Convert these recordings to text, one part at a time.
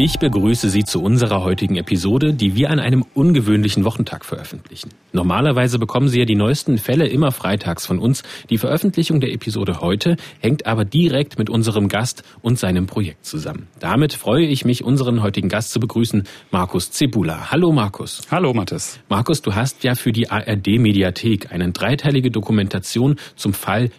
Ich begrüße Sie zu unserer heutigen Episode, die wir an einem ungewöhnlichen Wochentag veröffentlichen. Normalerweise bekommen Sie ja die neuesten Fälle immer freitags von uns. Die Veröffentlichung der Episode heute hängt aber direkt mit unserem Gast und seinem Projekt zusammen. Damit freue ich mich, unseren heutigen Gast zu begrüßen, Markus Zebula. Hallo Markus. Hallo Mathis. Markus, du hast ja für die ARD Mediathek eine dreiteilige Dokumentation zum Fall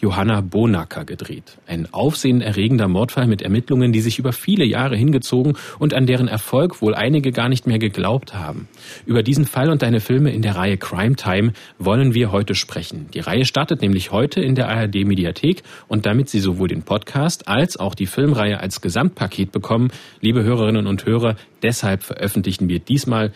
Johanna Bonacker gedreht. Ein aufsehenerregender Mordfall mit Ermittlungen, die sich über viele Jahre hingezogen und an deren Erfolg wohl einige gar nicht mehr geglaubt haben. Über diesen Fall und deine Filme in der Reihe Crime Time wollen wir heute sprechen. Die Reihe startet nämlich heute in der ARD Mediathek und damit Sie sowohl den Podcast als auch die Filmreihe als Gesamtpaket bekommen, liebe Hörerinnen und Hörer, deshalb veröffentlichen wir diesmal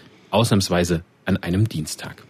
ausnahmsweise an einem Dienstag.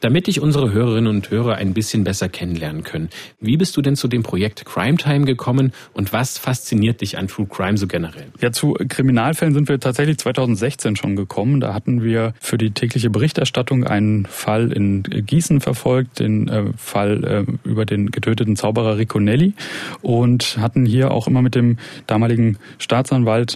Damit dich unsere Hörerinnen und Hörer ein bisschen besser kennenlernen können, wie bist du denn zu dem Projekt Crime Time gekommen und was fasziniert dich an True Crime so generell? Ja, zu Kriminalfällen sind wir tatsächlich 2016 schon gekommen. Da hatten wir für die tägliche Berichterstattung einen Fall in Gießen verfolgt, den äh, Fall äh, über den getöteten Zauberer Ricconelli und hatten hier auch immer mit dem damaligen Staatsanwalt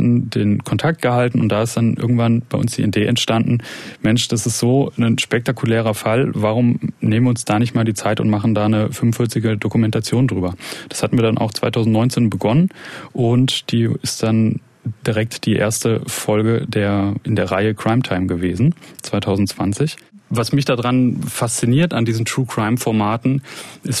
den Kontakt gehalten und da ist dann irgendwann bei uns die Idee entstanden, Mensch, das ist so ein spektakulärer Fall, Fall, warum nehmen wir uns da nicht mal die Zeit und machen da eine 45er Dokumentation drüber? Das hatten wir dann auch 2019 begonnen und die ist dann direkt die erste Folge der in der Reihe Crime Time gewesen, 2020. Was mich daran fasziniert an diesen True Crime Formaten ist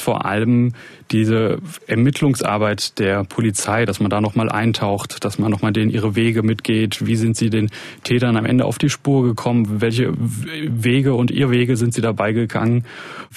vor allem diese Ermittlungsarbeit der Polizei, dass man da nochmal eintaucht, dass man nochmal denen ihre Wege mitgeht. Wie sind sie den Tätern am Ende auf die Spur gekommen? Welche Wege und Irrwege sind sie dabei gegangen?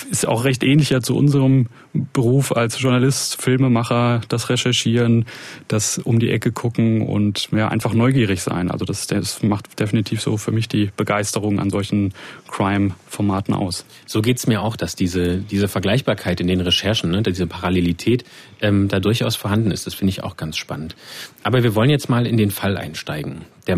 Ist auch recht ähnlicher zu unserem Beruf als Journalist, Filmemacher, das Recherchieren, das um die Ecke gucken und ja, einfach neugierig sein. Also das, das macht definitiv so für mich die Begeisterung an solchen Crime-Formaten aus. So geht's mir auch, dass diese, diese Vergleichbarkeit in den Recherchen, ne, diese Parallelität ähm, da durchaus vorhanden ist. Das finde ich auch ganz spannend. Aber wir wollen jetzt mal in den Fall einsteigen. Der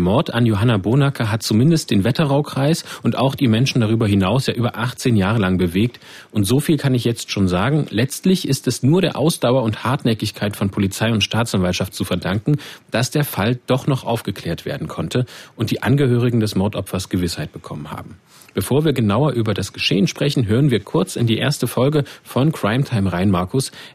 Mord an Johanna Bonacker hat zumindest den Wetteraukreis und auch die Menschen darüber hinaus ja über 18 Jahre lang bewegt. Und so viel kann ich jetzt schon sagen. Letztlich ist es nur der Ausdauer und Hartnäckigkeit von Polizei und Staatsanwaltschaft zu verdanken, dass der Fall doch noch aufgeklärt werden konnte und die Angehörigen des Mordopfers Gewissheit bekommen haben. Bevor wir genauer über das Geschehen sprechen, hören wir kurz in die erste Folge von Crime Time rein, Markus.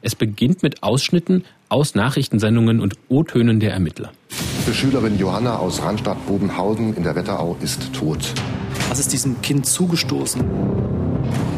Es beginnt mit Ausschnitten aus Nachrichtensendungen und O-Tönen der Ermittler. Die Schülerin Johanna aus Randstadt-Bobenhausen in der Wetterau ist tot. Was ist diesem Kind zugestoßen?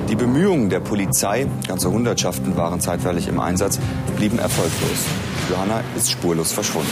Die Bemühungen der Polizei, ganze Hundertschaften waren zeitweilig im Einsatz, blieben erfolglos. Johanna ist spurlos verschwunden.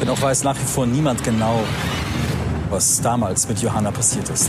Dennoch weiß nach wie vor niemand genau, was damals mit Johanna passiert ist.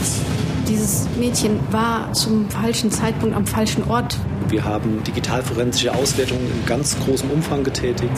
Dieses Mädchen war zum falschen Zeitpunkt am falschen Ort. Wir haben digitalforensische Auswertungen in ganz großem Umfang getätigt.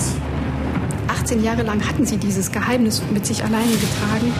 18 Jahre lang hatten sie dieses Geheimnis mit sich alleine getragen.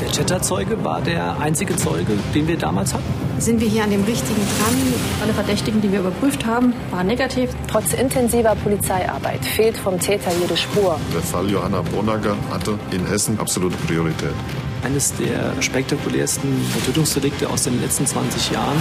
Der Chatterzeuge war der einzige Zeuge, den wir damals hatten. Sind wir hier an dem richtigen dran? Alle Verdächtigen, die wir überprüft haben, waren negativ. Trotz intensiver Polizeiarbeit fehlt vom Täter jede Spur. Der Fall Johanna Bonacker hatte in Hessen absolute Priorität eines der spektakulärsten Tötungsdelikte aus den letzten 20 Jahren.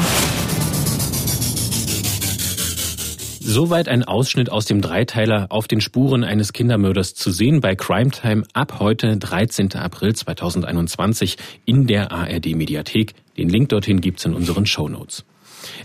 Soweit ein Ausschnitt aus dem Dreiteiler auf den Spuren eines Kindermörders zu sehen bei Crime Time ab heute 13. April 2021 in der ARD Mediathek. Den Link dorthin gibt's in unseren Show Notes.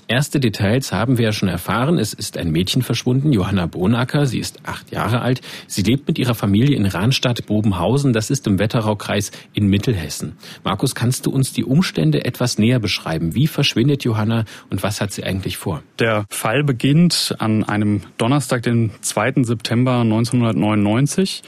Erste Details haben wir ja schon erfahren. Es ist ein Mädchen verschwunden, Johanna Bonacker. Sie ist acht Jahre alt. Sie lebt mit ihrer Familie in Rahnstadt-Bobenhausen. Das ist im Wetteraukreis in Mittelhessen. Markus, kannst du uns die Umstände etwas näher beschreiben? Wie verschwindet Johanna und was hat sie eigentlich vor? Der Fall beginnt an einem Donnerstag, den 2. September 1999.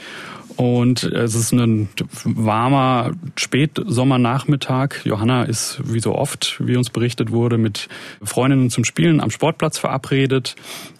Und es ist ein warmer Spätsommernachmittag. Johanna ist wie so oft, wie uns berichtet wurde, mit Freundinnen zum Spielen am Sportplatz verabredet.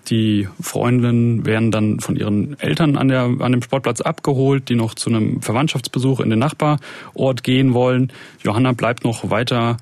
Die Freundinnen werden dann von ihren Eltern an, der, an dem Sportplatz abgeholt, die noch zu einem Verwandtschaftsbesuch in den Nachbarort gehen wollen. Johanna bleibt noch weiter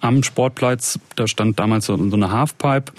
am Sportplatz. Da stand damals so eine Halfpipe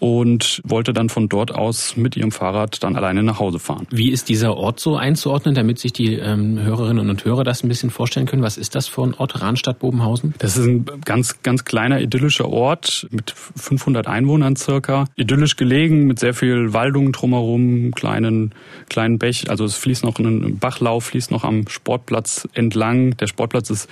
und wollte dann von dort aus mit ihrem Fahrrad dann alleine nach Hause fahren. Wie ist dieser Ort so einzuordnen, damit sich die ähm, Hörerinnen und Hörer das ein bisschen vorstellen können? Was ist das für ein Ort, Rahnstadt-Bobenhausen? Das ist ein ganz, ganz kleiner idyllischer Ort mit 500 Einwohnern circa. Idyllisch gelegen mit sehr viel Waldung drumherum, kleinen, kleinen Bech. Also es fließt noch ein Bachlauf, fließt noch am Sportplatz entlang. Der Sportplatz ist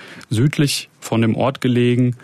südlich von dem Ort gelegen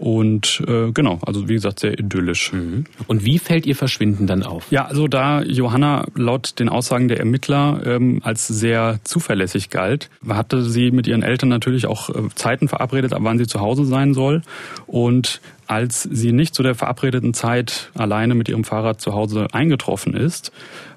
und äh, genau, also wie gesagt, sehr idyllisch. Mhm. Und wie fällt ihr Verschwinden dann auf? Ja, also da Johanna laut den Aussagen der Ermittler ähm, als sehr zuverlässig galt, hatte sie mit ihren Eltern natürlich auch äh, Zeiten verabredet, ab wann sie zu Hause sein soll. Und als sie nicht zu der verabredeten Zeit alleine mit ihrem Fahrrad zu Hause eingetroffen ist,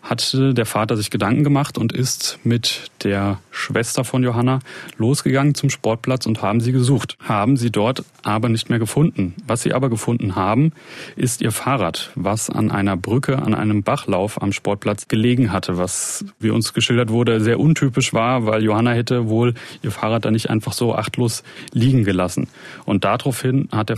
hatte der Vater sich Gedanken gemacht und ist mit der Schwester von Johanna losgegangen zum Sportplatz und haben sie gesucht. Haben sie dort aber nicht mehr gefunden. Was sie aber gefunden haben, ist ihr Fahrrad, was an einer Brücke, an einem Bachlauf am Sportplatz gelegen hatte, was, wie uns geschildert wurde, sehr untypisch war, weil Johanna hätte wohl ihr Fahrrad da nicht einfach so achtlos liegen gelassen. Und daraufhin hat der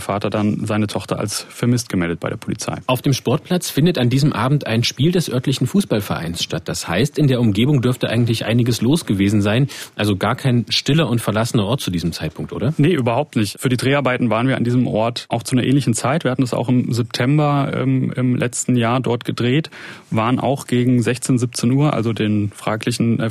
Vater dann seine Tochter als vermisst gemeldet bei der Polizei. Auf dem Sportplatz findet an diesem Abend ein Spiel des örtlichen Fußballvereins statt. Das heißt, in der Umgebung dürfte eigentlich einiges los gewesen sein. Also gar kein stiller und verlassener Ort zu diesem Zeitpunkt, oder? Nee, überhaupt nicht. Für die Dreharbeiten waren wir an diesem Ort auch zu einer ähnlichen Zeit. Wir hatten es auch im September ähm, im letzten Jahr dort gedreht, waren auch gegen 16, 17 Uhr, also den fraglichen äh,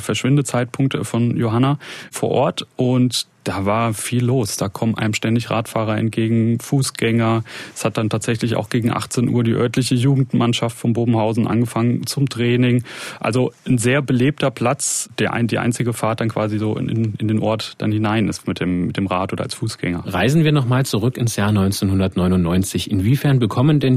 Verschwindezeitpunkt von Johanna, vor Ort. Und da war viel los. Da kommen einem ständig Radfahrer entgegen, Fußgänger. Es hat dann tatsächlich auch gegen 18 Uhr die örtliche Jugendmannschaft von Bobenhausen angefangen zum Training. Also ein sehr belebter Platz, der ein, die einzige Fahrt dann quasi so in, in den Ort dann hinein ist mit dem, mit dem Rad oder als Fußgänger. Reisen wir nochmal zurück ins Jahr 1999. Inwiefern bekommen denn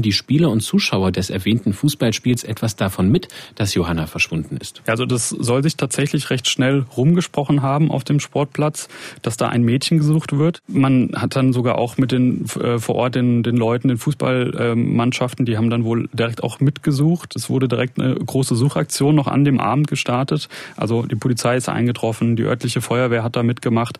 die Spieler und Zuschauer des erwähnten Fußballspiels etwas davon mit, dass Johanna verschwunden ist? Also das soll sich tatsächlich recht schnell rumgesprochen haben auf dem Sportplatz, dass da ein Mädchen gesucht wird. Man hat dann sogar auch mit den äh, vor Ort den, den Leuten, den Fußballmannschaften, die haben dann wohl direkt auch mitgesucht. Es wurde direkt eine große Suchaktion noch an dem Abend gestartet. Also die Polizei ist eingetroffen, die örtliche Feuerwehr hat da mitgemacht.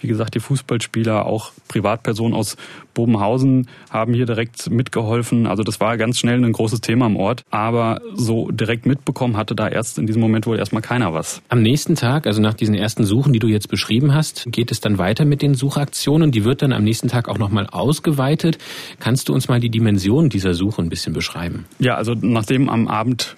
Wie gesagt, die Fußballspieler, auch Privatpersonen aus Bobenhausen haben hier direkt mitgeholfen. Also das war ganz schnell ein großes Thema im Ort. Aber so direkt mitbekommen hatte da erst in diesem Moment wohl erstmal keiner was. Am nächsten Tag, also nach diesen ersten Suchen, die du jetzt beschrieben hast, geht es dann weiter mit den Suchaktionen. Die wird dann am nächsten Tag auch nochmal ausgeweitet. Kannst du uns mal die Dimension dieser Suche ein bisschen beschreiben? Ja, also nachdem am Abend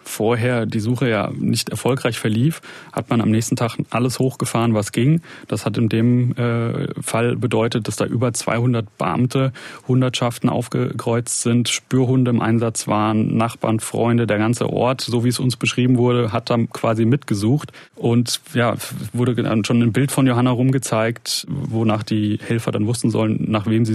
vorher die Suche ja nicht erfolgreich verlief, hat man am nächsten Tag alles hochgefahren, was ging. Das hat in dem äh, Fall bedeutet, dass da über 200 Beamte, Hundertschaften aufgekreuzt sind, Spürhunde im Einsatz waren, Nachbarn, Freunde, der ganze Ort, so wie es uns beschrieben wurde, hat dann quasi mitgesucht. Und ja, wurde schon ein Bild von Johanna rumgezeigt, wonach die Helfer dann wussten sollen, nach wem sie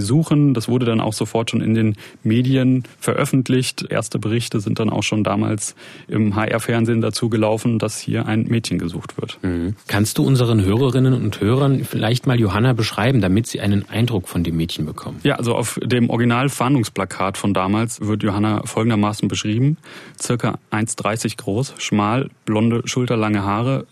suchen. Das wurde dann auch sofort schon in den Medien veröffentlicht. Erste Berichte sind dann auch schon damals im HR-Fernsehen dazu gelaufen, dass hier ein Mädchen gesucht wird. Mhm. Kannst du unseren Hörerinnen und Hörern vielleicht mal Johanna beschreiben, damit sie einen Eindruck von dem Mädchen bekommen? Ja, also auf dem Original-Fahndungsplakat von damals wird Johanna folgendermaßen beschrieben. Circa 1,30 groß, schmal, blonde, schulterlange Haare,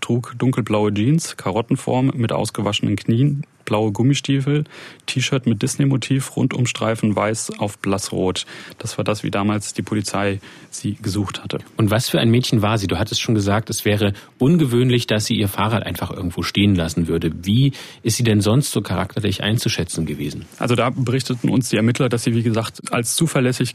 trug dunkelblaue Jeans, Karottenform mit ausgewaschenen Knien, blaue Gummistiefel, T-Shirt mit Disney-Motiv, Rundumstreifen weiß auf blassrot. Das war das, wie damals die Polizei sie gesucht hatte. Und was für ein Mädchen war sie? Du hattest schon gesagt, es wäre ungewöhnlich, dass sie ihr Fahrrad einfach irgendwo stehen lassen würde. Wie ist sie denn sonst so charakterlich einzuschätzen gewesen? Also da berichteten uns die Ermittler, dass sie, wie gesagt, als zuverlässig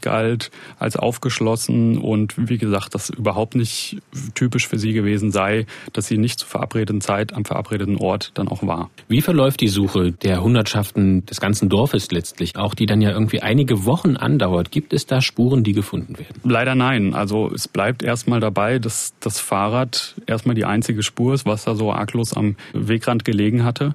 galt, als aufgeschlossen und wie gesagt, das überhaupt nicht typisch für sie gewesen sei, dass sie nicht zur verabredeten Zeit am verabredeten Ort dann auch war. Wie verläuft die Suche der Hundertschaften des ganzen Dorfes letztlich, auch die dann ja irgendwie einige Wochen andauert. Gibt es da Spuren, die gefunden werden? Leider nein. Also es bleibt erstmal dabei, dass das Fahrrad erstmal die einzige Spur ist, was da so arglos am Wegrand gelegen hatte.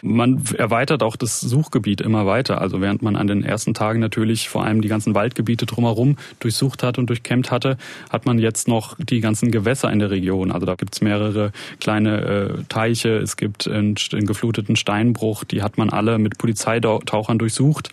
Man erweitert auch das Suchgebiet immer weiter. Also während man an den ersten Tagen natürlich vor allem die ganzen Waldgebiete drumherum durchsucht hat und durchkämmt hatte, hat man jetzt noch die ganzen Gewässer in der Region. Also da gibt es mehrere kleine äh, Teiche, es gibt einen, einen gefluteten Steinbruch, die hat man alle mit Polizeitauchern durchsucht.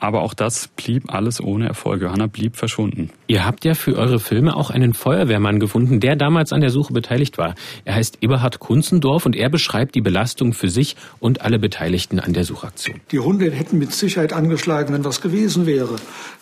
Aber auch das blieb alles ohne Erfolg. Johanna blieb verschwunden. Ihr habt ja für eure Filme auch einen Feuerwehrmann gefunden, der damals an der Suche beteiligt war. Er heißt Eberhard Kunzendorf und er beschreibt die Belastung für sich und alle Beteiligten an der Suchaktion. Die Hunde hätten mit Sicherheit angeschlagen, wenn was gewesen wäre.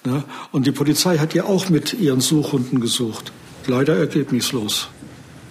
Ne? Und die Polizei hat ja auch mit ihren Suchhunden gesucht. Leider ergebnislos.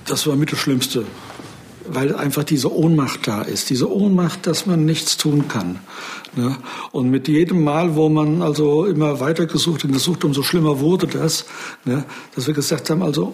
Das war mit das Schlimmste weil einfach diese Ohnmacht da ist, diese Ohnmacht, dass man nichts tun kann. Ne? Und mit jedem Mal, wo man also immer weiter gesucht und gesucht, umso schlimmer wurde das, ne? dass wir gesagt haben, also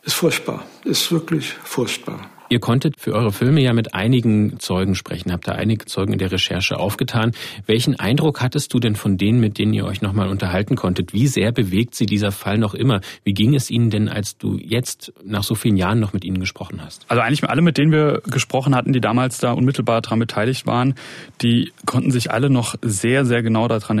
ist furchtbar, ist wirklich furchtbar. Ihr konntet für eure Filme ja mit einigen Zeugen sprechen, habt da einige Zeugen in der Recherche aufgetan. Welchen Eindruck hattest du denn von denen, mit denen ihr euch nochmal unterhalten konntet? Wie sehr bewegt sie dieser Fall noch immer? Wie ging es ihnen denn, als du jetzt nach so vielen Jahren noch mit ihnen gesprochen hast? Also eigentlich alle, mit denen wir gesprochen hatten, die damals da unmittelbar daran beteiligt waren, die konnten sich alle noch sehr, sehr genau daran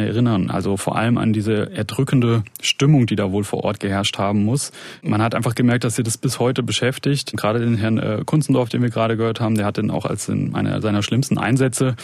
erinnern. Also vor allem an diese erdrückende Stimmung, die da wohl vor Ort geherrscht haben muss. Man hat einfach gemerkt, dass sie das bis heute beschäftigt. Gerade den Herrn äh, Kunzendorf, den wir gerade gehört haben, der hat den auch als in einer seiner schlimmsten Einsätze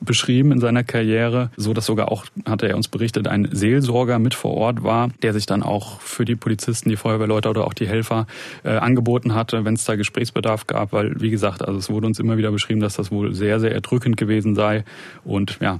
beschrieben in seiner Karriere, so dass sogar auch, hat er uns berichtet, ein Seelsorger mit vor Ort war, der sich dann auch für die Polizisten, die Feuerwehrleute oder auch die Helfer äh, angeboten hatte, wenn es da Gesprächsbedarf gab, weil, wie gesagt, also es wurde uns immer wieder beschrieben, dass das wohl sehr, sehr erdrückend gewesen sei. Und ja,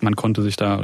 man konnte sich da,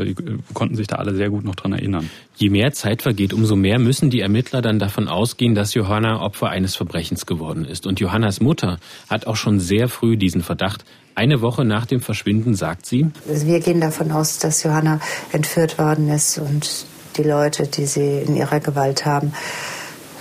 konnten sich da alle sehr gut noch dran erinnern. Je mehr Zeit vergeht, umso mehr müssen die Ermittler dann davon ausgehen, dass Johanna Opfer eines Verbrechens geworden ist. Und Johannas Mutter hat auch schon sehr früh diesen Verdacht. Eine Woche nach dem Verschwinden sagt sie, wir gehen davon aus, dass Johanna entführt worden ist und die Leute, die sie in ihrer Gewalt haben,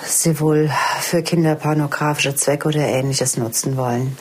sie wohl für kinderpornografische Zwecke oder ähnliches nutzen wollen.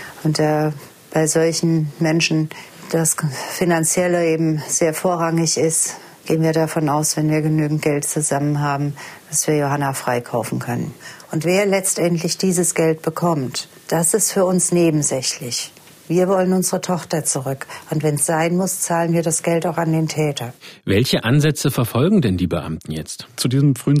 Und äh, bei solchen Menschen das Finanzielle eben sehr vorrangig ist, gehen wir davon aus, wenn wir genügend Geld zusammen haben, dass wir Johanna freikaufen können. Und wer letztendlich dieses Geld bekommt, das ist für uns nebensächlich. Wir wollen unsere Tochter zurück. Und wenn es sein muss, zahlen wir das Geld auch an den Täter. Welche Ansätze verfolgen denn die Beamten jetzt? Zu diesem frühen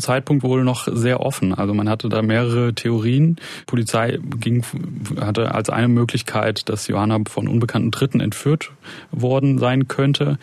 Zeitpunkt wohl noch sehr offen. Also man hatte da mehrere Theorien. Die Polizei ging, hatte als eine Möglichkeit, dass Johanna von unbekannten Dritten entführt worden sein könnte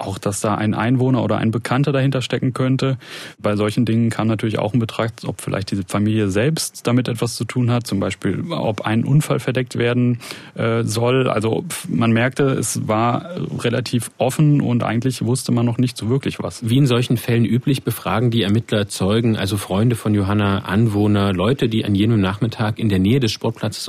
auch, dass da ein Einwohner oder ein Bekannter dahinter stecken könnte. Bei solchen Dingen kam natürlich auch in Betracht, ob vielleicht diese Familie selbst damit etwas zu tun hat, zum Beispiel ob ein Unfall verdeckt werden äh, soll. Also man merkte, es war relativ offen und eigentlich wusste man noch nicht so wirklich was. Wie in solchen Fällen üblich befragen die Ermittler Zeugen, also Freunde von Johanna, Anwohner, Leute, die an jenem Nachmittag in der Nähe des Sportplatzes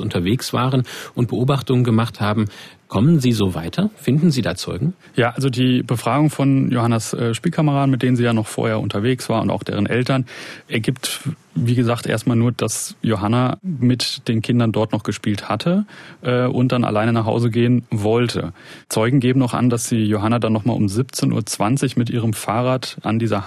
unterwegs waren und Beobachtungen gemacht haben. Kommen Sie so weiter? Finden Sie da Zeugen? Ja, also die Befragung von Johannas äh, Spielkameraden, mit denen sie ja noch vorher unterwegs war und auch deren Eltern, ergibt wie gesagt, erstmal nur, dass Johanna mit den Kindern dort noch gespielt hatte äh, und dann alleine nach Hause gehen wollte. Zeugen geben noch an, dass sie Johanna dann nochmal um 17.20 Uhr mit ihrem Fahrrad an dieser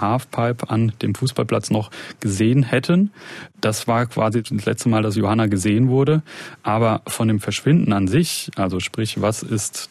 Halfpipe an dem Fußballplatz noch gesehen hätten. Das war quasi das letzte Mal, dass Johanna gesehen wurde. Aber von dem Verschwinden an sich, also sprich, was ist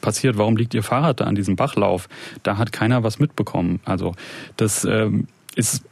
passiert, warum liegt ihr Fahrrad da an diesem Bachlauf, da hat keiner was mitbekommen. Also das ähm, ist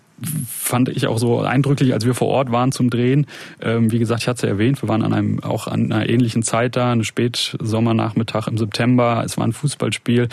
fand ich auch so eindrücklich, als wir vor Ort waren zum Drehen. Ähm, wie gesagt, ich hatte es ja erwähnt, wir waren an einem auch an einer ähnlichen Zeit da, eine Spätsommernachmittag im September. Es war ein Fußballspiel.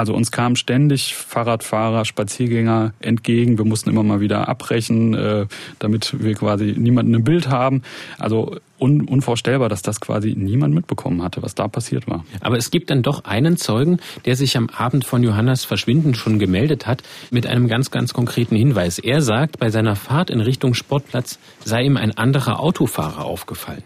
Also uns kamen ständig Fahrradfahrer, Spaziergänger entgegen. Wir mussten immer mal wieder abbrechen, äh, damit wir quasi niemanden im Bild haben. Also un unvorstellbar, dass das quasi niemand mitbekommen hatte, was da passiert war. Aber es gibt dann doch einen Zeugen, der sich am Abend von Johannas Verschwinden schon gemeldet hat, mit einem ganz, ganz konkreten Hinweis. Er sagt, bei seiner Fahrt in Richtung Sportplatz sei ihm ein anderer Autofahrer aufgefallen.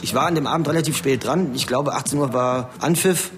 Ich war an dem Abend relativ spät dran. Ich glaube, 18 Uhr war Anpfiff.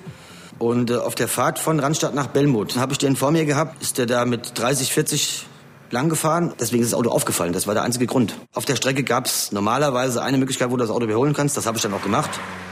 Und äh, auf der Fahrt von Randstadt nach Bellmut habe ich den vor mir gehabt. Ist der da mit 30, 40 lang gefahren. Deswegen ist das Auto aufgefallen. Das war der einzige Grund. Auf der Strecke gab es normalerweise eine Möglichkeit, wo du das Auto überholen kannst. Das habe ich dann auch gemacht.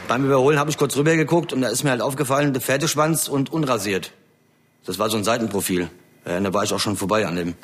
Beim Überholen habe ich kurz rüber geguckt und da ist mir halt aufgefallen, der Pferdeschwanz und unrasiert. Das war so ein Seitenprofil. Ja, da war ich auch schon vorbei an dem.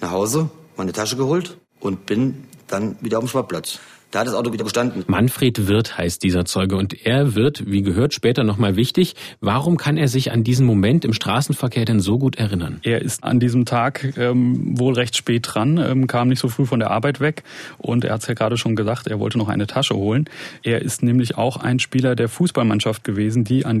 Nach Hause, meine Tasche geholt und bin dann wieder auf dem Sportplatz. Da hat das Auto wieder gestanden. Manfred Wirth heißt dieser Zeuge und er wird, wie gehört, später nochmal wichtig. Warum kann er sich an diesen Moment im Straßenverkehr denn so gut erinnern? Er ist an diesem Tag ähm, wohl recht spät dran, ähm, kam nicht so früh von der Arbeit weg und er hat es ja gerade schon gesagt, er wollte noch eine Tasche holen. Er ist nämlich auch ein Spieler der Fußballmannschaft gewesen, die an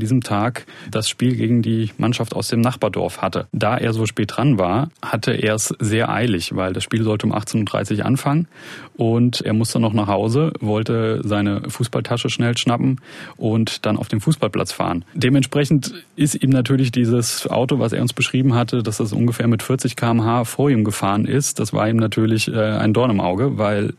diesem Tag das Spiel gegen die Mannschaft aus dem Nachbardorf hatte. Da er so spät dran war, hatte er es sehr eilig, weil das Spiel sollte um 18.30 Uhr anfangen und er musste noch nach Hause Hause, wollte seine Fußballtasche schnell schnappen und dann auf den Fußballplatz fahren. Dementsprechend ist ihm natürlich dieses Auto, was er uns beschrieben hatte, dass das ungefähr mit 40 km/h vor ihm gefahren ist, das war ihm natürlich äh, ein Dorn im Auge, weil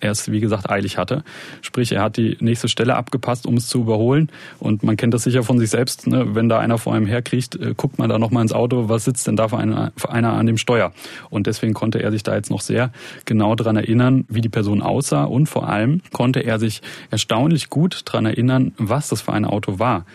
er es, wie gesagt, eilig hatte. Sprich, er hat die nächste Stelle abgepasst, um es zu überholen. Und man kennt das sicher von sich selbst, ne? wenn da einer vor einem herkriecht, äh, guckt man da nochmal ins Auto, was sitzt denn da für einer, für einer an dem Steuer? Und deswegen konnte er sich da jetzt noch sehr genau dran erinnern, wie die Person aussah und vor allem, konnte er sich erstaunlich gut daran erinnern, was das für ein Auto war.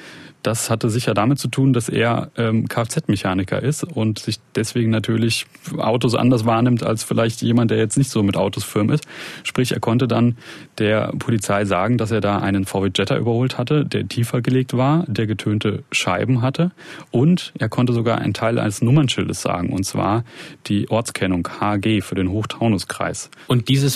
Das hatte sicher damit zu tun, dass er ähm, Kfz-Mechaniker ist und sich deswegen natürlich Autos anders wahrnimmt als vielleicht jemand, der jetzt nicht so mit Autos firm ist. Sprich, er konnte dann der Polizei sagen, dass er da einen VW Jetta überholt hatte, der tiefer gelegt war, der getönte Scheiben hatte und er konnte sogar einen Teil eines Nummernschildes sagen, und zwar die Ortskennung HG für den Hochtaunuskreis. Und dieses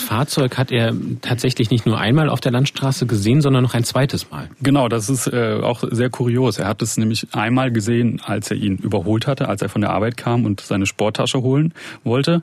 Fahrzeug hat er tatsächlich nicht nur einmal auf der Landstraße gesehen, sondern noch ein zweites Mal. Genau, das ist äh, auch sehr kurios kurios. Er hat es nämlich einmal gesehen, als er ihn überholt hatte, als er von der Arbeit kam und seine Sporttasche holen wollte.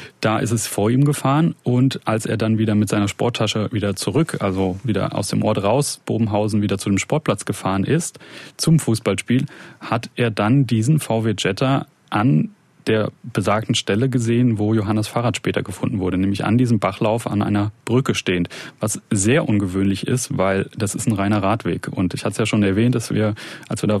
Da ist es vor ihm gefahren und als er dann wieder mit seiner Sporttasche wieder zurück, also wieder aus dem Ort raus, Bobenhausen wieder zu dem Sportplatz gefahren ist, zum Fußballspiel, hat er dann diesen VW Jetta an der besagten Stelle gesehen, wo Johannes Fahrrad später gefunden wurde, nämlich an diesem Bachlauf an einer Brücke stehend, was sehr ungewöhnlich ist, weil das ist ein reiner Radweg. Und ich hatte es ja schon erwähnt, dass wir, als wir da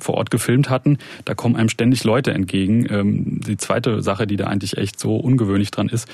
vor Ort gefilmt hatten, da kommen einem ständig Leute entgegen. Ähm, die zweite Sache, die da eigentlich echt so ungewöhnlich dran ist,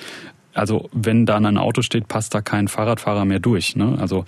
also wenn da ein Auto steht, passt da kein Fahrradfahrer mehr durch. Ne? Also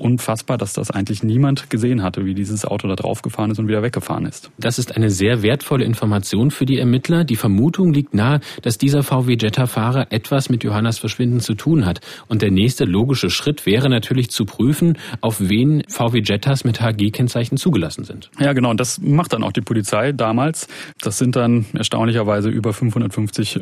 unfassbar, dass das eigentlich niemand gesehen hatte, wie dieses Auto da draufgefahren ist und wieder weggefahren ist. Das ist eine sehr wertvolle Information für die Ermittler. Die Vermutung liegt nahe, dass dieser VW Jetta-Fahrer etwas mit Johannas Verschwinden zu tun hat. Und der nächste logische Schritt wäre natürlich zu prüfen, auf wen VW Jettas mit HG-Kennzeichen zugelassen sind. Ja, genau. Und das macht dann auch die Polizei damals. Das sind dann erstaunlicherweise über 550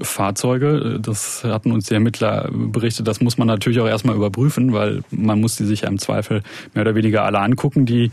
Fahrzeuge. Das hatten uns die Ermittler berichtet. Das muss man natürlich auch erstmal überprüfen, weil man muss die sich ja im Zweifel Zweifel mehr oder weniger alle angucken, die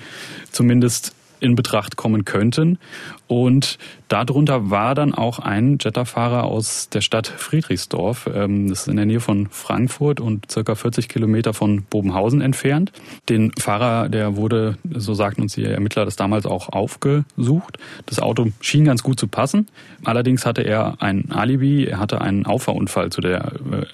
zumindest in Betracht kommen könnten. Und darunter war dann auch ein Jetterfahrer aus der Stadt Friedrichsdorf. Ähm, das ist in der Nähe von Frankfurt und circa 40 Kilometer von Bobenhausen entfernt. Den Fahrer, der wurde, so sagten uns die Ermittler, das damals auch aufgesucht. Das Auto schien ganz gut zu passen. Allerdings hatte er ein Alibi. Er hatte einen Auffahrunfall zu der äh,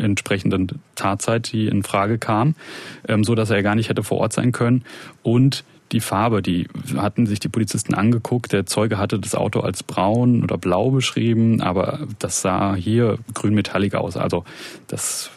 entsprechenden Tatzeit, die in Frage kam, ähm, so dass er gar nicht hätte vor Ort sein können. Und die Farbe, die hatten sich die Polizisten angeguckt. Der Zeuge hatte das Auto als braun oder blau beschrieben, aber das sah hier grün-metallig aus. Also das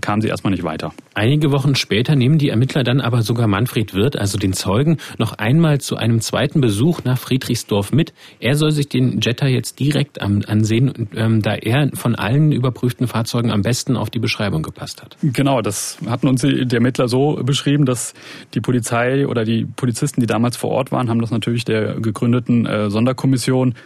kam sie erstmal nicht weiter. Einige Wochen später nehmen die Ermittler dann aber sogar Manfred Wirth, also den Zeugen, noch einmal zu einem zweiten Besuch nach Friedrichsdorf mit. Er soll sich den Jetta jetzt direkt ansehen, ähm, da er von allen überprüften Fahrzeugen am besten auf die Beschreibung gepasst hat. Genau, das hatten uns die Ermittler so beschrieben, dass die Polizei oder die Polizei Polizisten, die damals vor Ort waren, haben das natürlich der gegründeten äh, Sonderkommission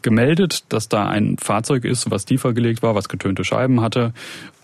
gemeldet, dass da ein Fahrzeug ist, was tiefer gelegt war, was getönte Scheiben hatte,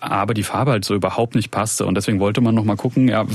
aber die Farbe halt so überhaupt nicht passte. Und deswegen wollte man nochmal gucken, ja,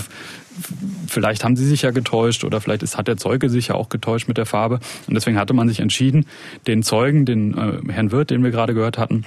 vielleicht haben sie sich ja getäuscht oder vielleicht ist, hat der Zeuge sich ja auch getäuscht mit der Farbe. Und deswegen hatte man sich entschieden, den Zeugen, den äh, Herrn Wirth, den wir gerade gehört hatten,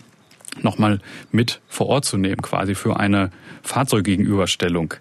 nochmal mit vor Ort zu nehmen, quasi für eine Fahrzeuggegenüberstellung.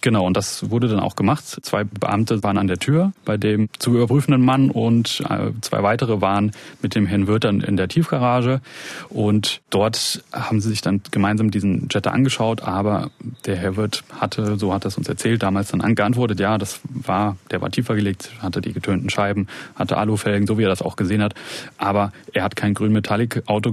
Genau, und das wurde dann auch gemacht. Zwei Beamte waren an der Tür bei dem zu überprüfenden Mann und äh, zwei weitere waren mit dem Herrn Wirth dann in der Tiefgarage. Und dort haben sie sich dann gemeinsam diesen Jetta angeschaut, aber der Herr Wirth hatte, so hat er es uns erzählt, damals dann geantwortet, ja, das war, der war tiefer gelegt, hatte die getönten Scheiben, hatte Alufelgen, so wie er das auch gesehen hat. Aber er hat kein grün-metallic-Auto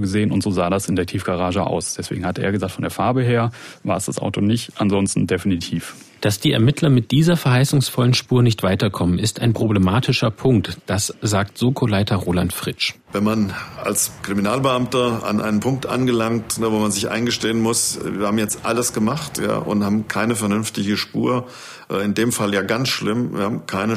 gesehen und so sah das in der Tiefgarage aus. Deswegen hat er gesagt, von der Farbe her war es das Auto nicht, ansonsten definitiv. Dass die Ermittler mit dieser verheißungsvollen Spur nicht weiterkommen, ist ein problematischer Punkt. Das sagt Soko-Leiter Roland Fritsch. Wenn man als Kriminalbeamter an einen Punkt angelangt, ne, wo man sich eingestehen muss, wir haben jetzt alles gemacht ja, und haben keine vernünftige Spur, äh, in dem Fall ja ganz schlimm, wir haben keine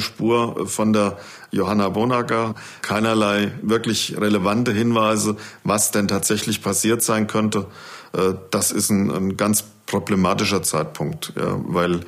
Spur von der Johanna Bonacker, keinerlei wirklich relevante Hinweise, was denn tatsächlich passiert sein könnte. Äh, das ist ein, ein ganz problematischer Zeitpunkt, ja, weil äh,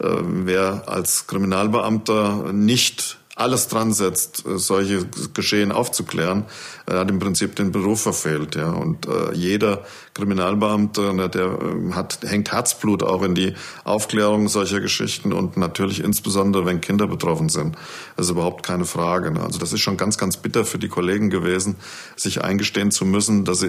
wer als Kriminalbeamter nicht alles dran setzt, äh, solche Geschehen aufzuklären, er hat im Prinzip den Beruf verfehlt. Ja. Und äh, jeder Kriminalbeamte, ne, der äh, hat, hängt Herzblut auch in die Aufklärung solcher Geschichten und natürlich insbesondere, wenn Kinder betroffen sind. Das ist überhaupt keine Frage. Ne. Also das ist schon ganz, ganz bitter für die Kollegen gewesen, sich eingestehen zu müssen, dass sie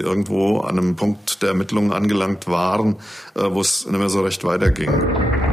irgendwo an einem Punkt der Ermittlungen angelangt waren, äh, wo es nicht mehr so recht weiterging.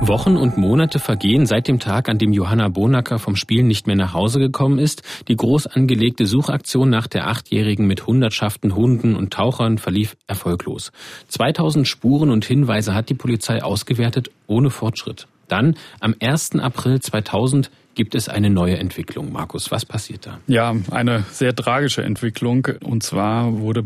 Wochen und Monate vergehen seit dem Tag, an dem Johanna Bonacker vom Spielen nicht mehr nach Hause gekommen ist. Die groß angelegte Suchaktion nach der Achtjährigen mit Hundertschaften Hunden und Tauchern verlief erfolglos. 2000 Spuren und Hinweise hat die Polizei ausgewertet, ohne Fortschritt. Dann, am 1. April 2000, gibt es eine neue Entwicklung. Markus, was passiert da? Ja, eine sehr tragische Entwicklung. Und zwar wurde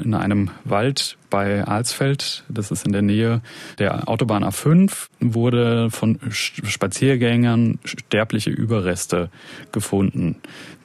in einem Wald bei Alsfeld, das ist in der Nähe der Autobahn A5, wurde von Spaziergängern sterbliche Überreste gefunden.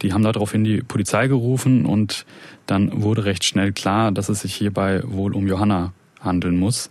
Die haben daraufhin die Polizei gerufen und dann wurde recht schnell klar, dass es sich hierbei wohl um Johanna handeln muss.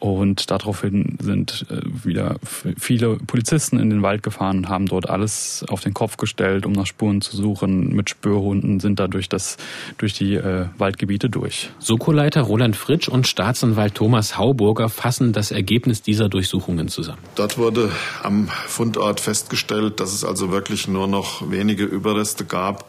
Und daraufhin sind äh, wieder viele Polizisten in den Wald gefahren und haben dort alles auf den Kopf gestellt, um nach Spuren zu suchen. Mit Spürhunden sind da durch, das, durch die äh, Waldgebiete durch. Soko-Leiter Roland Fritsch und Staatsanwalt Thomas Hauburger fassen das Ergebnis dieser Durchsuchungen zusammen. Dort wurde am Fundort festgestellt, dass es also wirklich nur noch wenige Überreste gab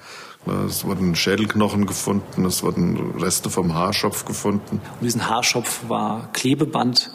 es wurden Schädelknochen gefunden, es wurden Reste vom Haarschopf gefunden. Um diesen Haarschopf war Klebeband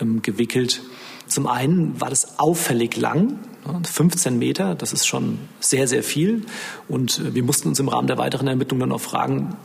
ähm, gewickelt. Zum einen war das auffällig lang, 15 Meter, das ist schon sehr, sehr viel. Und äh, wir mussten uns im Rahmen der weiteren Ermittlungen dann auch fragen,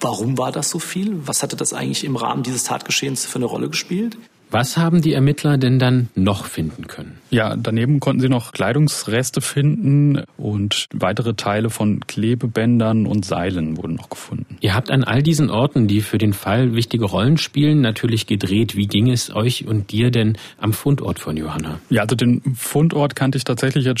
warum war das so viel? Was hatte das eigentlich im Rahmen dieses Tatgeschehens für eine Rolle gespielt? Was haben die Ermittler denn dann noch finden können? Ja, daneben konnten sie noch Kleidungsreste finden und weitere Teile von Klebebändern und Seilen wurden noch gefunden. Ihr habt an all diesen Orten, die für den Fall wichtige Rollen spielen, natürlich gedreht. Wie ging es euch und dir denn am Fundort von Johanna? Ja, also den Fundort kannte ich tatsächlich jetzt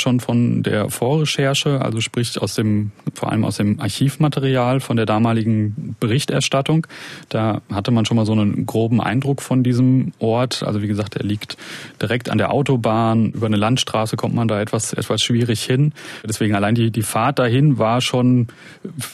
schon von der Vorrecherche, also sprich aus dem, vor allem aus dem Archivmaterial von der damaligen Berichterstattung. Da hatte man schon mal so einen groben Eindruck von diesem Ort Ort. Also wie gesagt, er liegt direkt an der Autobahn. Über eine Landstraße kommt man da etwas, etwas schwierig hin. Deswegen allein die, die Fahrt dahin war schon,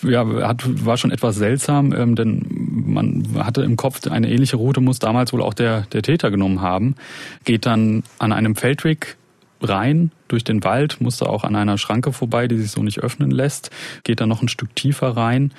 ja, hat, war schon etwas seltsam, ähm, denn man hatte im Kopf eine ähnliche Route, muss damals wohl auch der, der Täter genommen haben. Geht dann an einem Feldweg rein durch den Wald, musste auch an einer Schranke vorbei, die sich so nicht öffnen lässt, geht dann noch ein Stück tiefer rein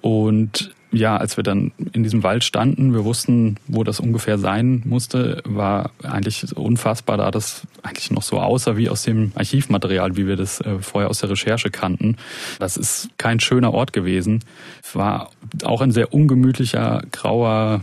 und ja, als wir dann in diesem Wald standen, wir wussten, wo das ungefähr sein musste, war eigentlich unfassbar, da das eigentlich noch so aussah wie aus dem Archivmaterial, wie wir das äh, vorher aus der Recherche kannten. Das ist kein schöner Ort gewesen. Es war auch ein sehr ungemütlicher, grauer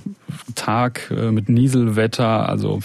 Tag äh, mit Nieselwetter, also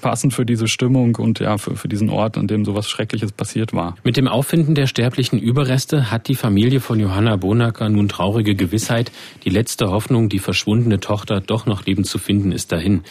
passend für diese Stimmung und ja, für, für diesen Ort, an dem sowas Schreckliches passiert war. Mit dem Auffinden der sterblichen Überreste hat die Familie von Johanna Bonacker nun traurige Gewissheit, die letzte Hoffnung, die verschwundene Tochter doch noch lebend zu finden, ist dahin.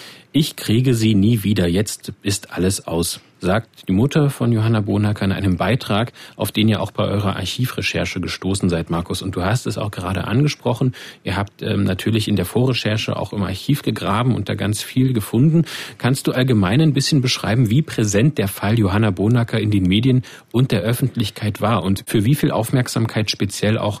Ich kriege sie nie wieder, jetzt ist alles aus sagt die Mutter von Johanna Bonacker in einem Beitrag, auf den ihr auch bei eurer Archivrecherche gestoßen seid, Markus. Und du hast es auch gerade angesprochen. Ihr habt ähm, natürlich in der Vorrecherche auch im Archiv gegraben und da ganz viel gefunden. Kannst du allgemein ein bisschen beschreiben, wie präsent der Fall Johanna Bonacker in den Medien und der Öffentlichkeit war und für wie viel Aufmerksamkeit speziell auch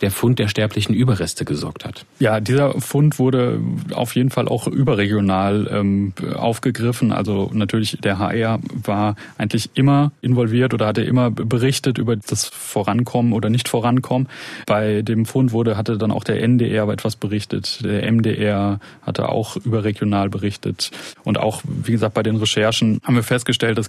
der Fund der sterblichen Überreste gesorgt hat? Ja, dieser Fund wurde auf jeden Fall auch überregional ähm, aufgegriffen. Also natürlich der HR war war eigentlich immer involviert oder hatte immer berichtet über das Vorankommen oder nicht Vorankommen. Bei dem Fund wurde, hatte dann auch der NDR etwas berichtet, der MDR hatte auch überregional berichtet. Und auch, wie gesagt, bei den Recherchen haben wir festgestellt, dass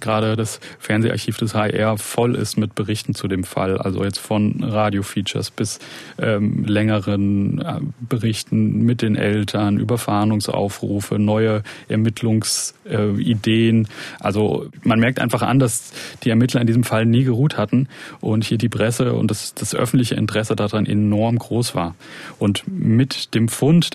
gerade das Fernseharchiv des HR voll ist mit Berichten zu dem Fall. Also jetzt von Radio-Features bis ähm, längeren äh, Berichten mit den Eltern über Fahndungsaufrufe, neue Ermittlungsideen. Äh, also man merkt einfach an, dass die Ermittler in diesem Fall nie geruht hatten und hier die Presse und das, das öffentliche Interesse daran enorm groß war. Und mit dem Fund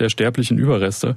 der sterblichen Überreste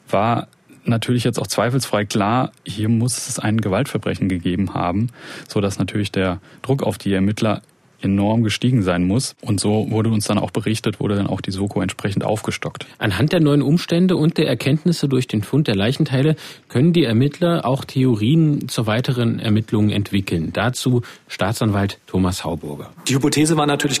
war natürlich jetzt auch zweifelsfrei klar, hier muss es ein Gewaltverbrechen gegeben haben, so natürlich der Druck auf die Ermittler enorm gestiegen sein muss. Und so wurde uns dann auch berichtet, wurde dann auch die Soko entsprechend aufgestockt. Anhand der neuen Umstände und der Erkenntnisse durch den Fund der Leichenteile können die Ermittler auch Theorien zur weiteren Ermittlungen entwickeln. Dazu Staatsanwalt Thomas Hauburger. Die Hypothese war natürlich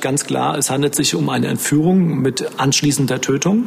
ganz klar, es handelt sich um eine Entführung mit anschließender Tötung.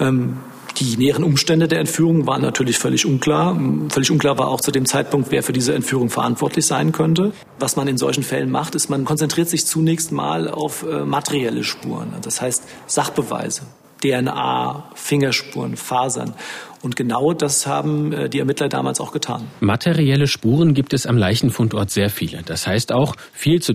Ähm die näheren Umstände der Entführung waren natürlich völlig unklar. Völlig unklar war auch zu dem Zeitpunkt, wer für diese Entführung verantwortlich sein könnte. Was man in solchen Fällen macht, ist, man konzentriert sich zunächst mal auf äh, materielle Spuren, das heißt Sachbeweise. DNA, Fingerspuren, Fasern. Und genau das haben äh, die Ermittler damals auch getan. Materielle Spuren gibt es am Leichenfundort sehr viele. Das heißt auch viel zu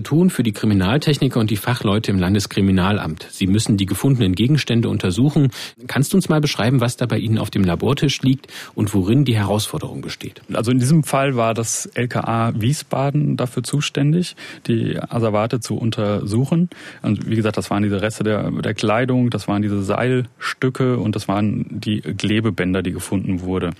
tun für die Kriminaltechniker und die Fachleute im Landeskriminalamt. Sie müssen die gefundenen Gegenstände untersuchen. Kannst du uns mal beschreiben, was da bei Ihnen auf dem Labortisch liegt und worin die Herausforderung besteht? Also in diesem Fall war das LKA Wiesbaden dafür zuständig, die Asservate zu untersuchen. Und wie gesagt, das waren diese Reste der, der Kleidung, das waren diese Seilstücke und das waren die Klebebänder, die gefunden wurde.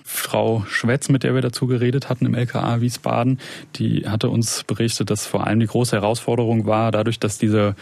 Frau Schwetz, mit der wir dazu geredet hatten im LKA Wiesbaden, die hatte uns berichtet, dass vor allem die große Herausforderung war, dadurch, dass diese,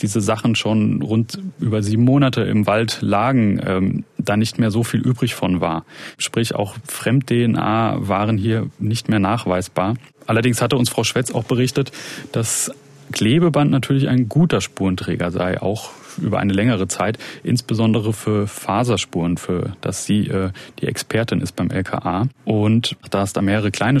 diese Sachen schon rund über sieben Monate im Wald lagen, ähm, da nicht mehr so viel übrig von war. Sprich, auch Fremd-DNA waren hier nicht mehr nachweisbar. Allerdings hatte uns Frau Schwetz auch berichtet, dass Klebeband natürlich ein guter Spurenträger sei, auch über eine längere Zeit, insbesondere für Faserspuren, für das sie äh, die Expertin ist beim LKA. Und da es da mehrere kleine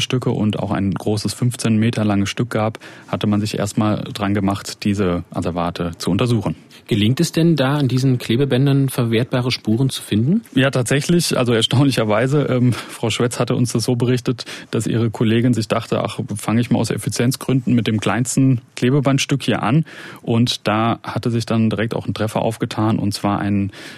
Stücke und auch ein großes 15 Meter langes Stück gab, hatte man sich erstmal dran gemacht, diese Asservate zu untersuchen. Gelingt es denn da an diesen Klebebändern verwertbare Spuren zu finden? Ja, tatsächlich. Also erstaunlicherweise, ähm, Frau Schwetz hatte uns das so berichtet, dass ihre Kollegin sich dachte, ach, fange ich mal aus Effizienzgründen mit dem kleinsten Klebebandstück hier an. Und da hatte sich dann direkt auch ein Treffer aufgetan, und zwar ein,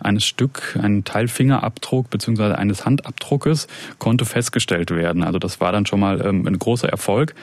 eines Stück, ein Teilfingerabdruck beziehungsweise eines Handabdruckes konnte festgestellt werden. Also das war dann schon mal ähm, ein großer Erfolg.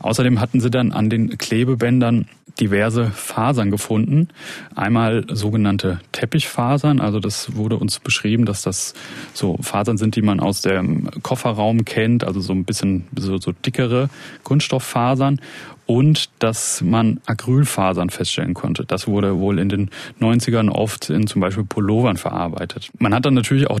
Außerdem hatten sie dann an den Klebebändern diverse Fasern gefunden. Einmal sogenannte Teppichfasern, also das wurde uns beschrieben, dass das so Fasern sind, die man aus dem Kofferraum kennt, also so ein bisschen so, so dickere Kunststofffasern und dass man Acrylfasern feststellen konnte. Das wurde wohl in den 90ern oft in zum Beispiel Pullovern verarbeitet. Man hat dann natürlich auch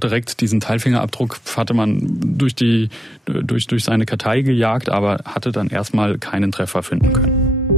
direkt diesen Teilfingerabdruck hatte man durch die durch durch seine Kartei gejagt, aber hatte dann erstmal keinen Treffer finden können.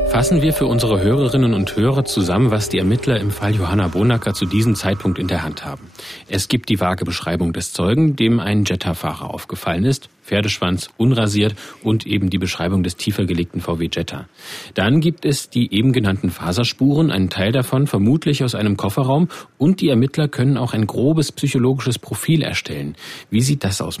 Fassen wir für unsere Hörerinnen und Hörer zusammen, was die Ermittler im Fall Johanna Bonacker zu diesem Zeitpunkt in der Hand haben. Es gibt die vage Beschreibung des Zeugen, dem ein Jetta-Fahrer aufgefallen ist. Pferdeschwanz unrasiert und eben die Beschreibung des tiefer gelegten VW Jetta. Dann gibt es die eben genannten Faserspuren, ein Teil davon vermutlich aus einem Kofferraum und die Ermittler können auch ein grobes psychologisches Profil erstellen. Wie sieht das aus,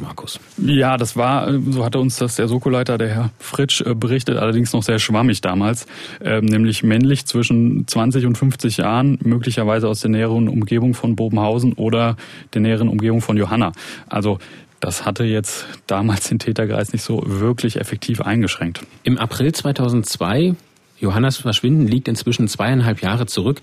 Markus? Ja, das war, so hatte uns das der Soko-Leiter, der Herr Fritsch, äh, berichtet, allerdings noch sehr schwammig damals, ähm, nämlich männlich zwischen 20 und 50 Jahren, möglicherweise aus der näheren Umgebung von Bobenhausen oder der näheren Umgebung von Johanna. Also das hatte jetzt damals den Täterkreis nicht so wirklich effektiv eingeschränkt. Im April 2002 Johannas Verschwinden liegt inzwischen zweieinhalb Jahre zurück,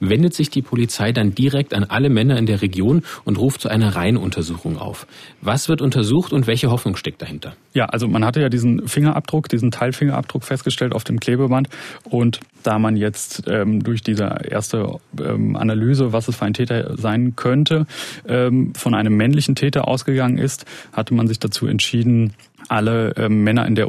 wendet sich die Polizei dann direkt an alle Männer in der Region und ruft zu einer Reihenuntersuchung auf. Was wird untersucht und welche Hoffnung steckt dahinter? Ja, also man hatte ja diesen Fingerabdruck, diesen Teilfingerabdruck festgestellt auf dem Klebeband und da man jetzt ähm, durch diese erste ähm, Analyse, was es für ein Täter sein könnte, ähm, von einem männlichen Täter ausgegangen ist, hatte man sich dazu entschieden, alle ähm, Männer in der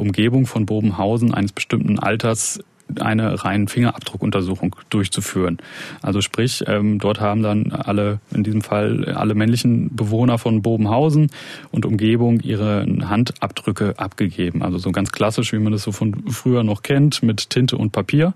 Umgebung von Bobenhausen eines bestimmten Alters eine rein Fingerabdruckuntersuchung durchzuführen. Also sprich, ähm, dort haben dann alle, in diesem Fall alle männlichen Bewohner von Bobenhausen und Umgebung ihre Handabdrücke abgegeben. Also so ganz klassisch, wie man das so von früher noch kennt, mit Tinte und Papier.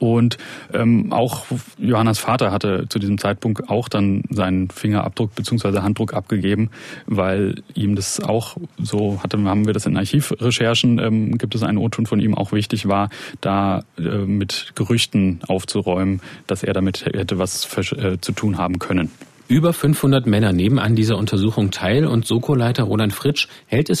Und ähm, auch Johannas Vater hatte zu diesem Zeitpunkt auch dann seinen Fingerabdruck beziehungsweise Handdruck abgegeben, weil ihm das auch so hatte, haben wir das in Archivrecherchen, ähm, gibt es einen O-Ton von ihm auch wichtig war, da äh, mit Gerüchten aufzuräumen, dass er damit hätte was äh, zu tun haben können. Über 500 Männer nehmen an dieser Untersuchung teil und Soko-Leiter Roland Fritsch hält es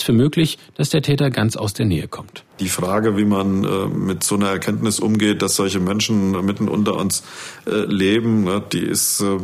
für möglich, dass der Täter ganz aus der Nähe kommt. Die Frage, wie man äh, mit so einer Erkenntnis umgeht, dass solche Menschen mitten unter uns äh, leben, ne, die ist äh,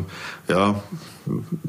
ja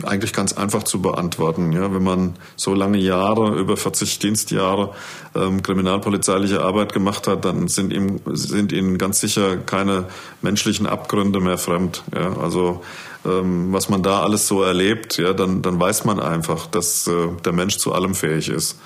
eigentlich ganz einfach zu beantworten. Ja, wenn man so lange Jahre, über 40 Dienstjahre ähm, kriminalpolizeiliche Arbeit gemacht hat, dann sind ihm sind ihnen ganz sicher keine menschlichen Abgründe mehr fremd. Ja, also ähm, was man da alles so erlebt, ja, dann, dann weiß man einfach, dass äh, der Mensch zu allem fähig ist.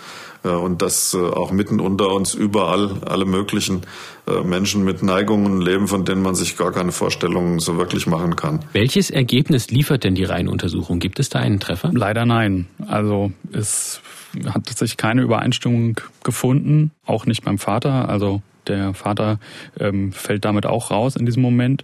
Ja, und dass äh, auch mitten unter uns überall alle möglichen äh, Menschen mit Neigungen leben, von denen man sich gar keine Vorstellungen so wirklich machen kann. Welches Ergebnis liefert denn die Reihenuntersuchung? Gibt es da einen Treffer? Leider nein. Also es hat sich keine Übereinstimmung gefunden, auch nicht beim Vater. Also der Vater ähm, fällt damit auch raus in diesem Moment.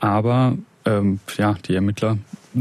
Aber ähm, ja, die Ermittler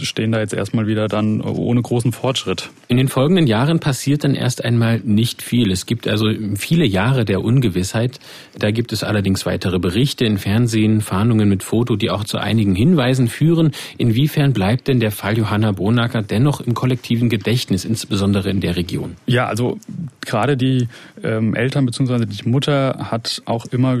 stehen da jetzt erstmal wieder dann ohne großen Fortschritt. In den folgenden Jahren passiert dann erst einmal nicht viel. Es gibt also viele Jahre der Ungewissheit. Da gibt es allerdings weitere Berichte in Fernsehen, Fahndungen mit Foto, die auch zu einigen Hinweisen führen. Inwiefern bleibt denn der Fall Johanna Bonacker dennoch im kollektiven Gedächtnis, insbesondere in der Region? Ja, also gerade die ähm, Eltern bzw. die Mutter hat auch immer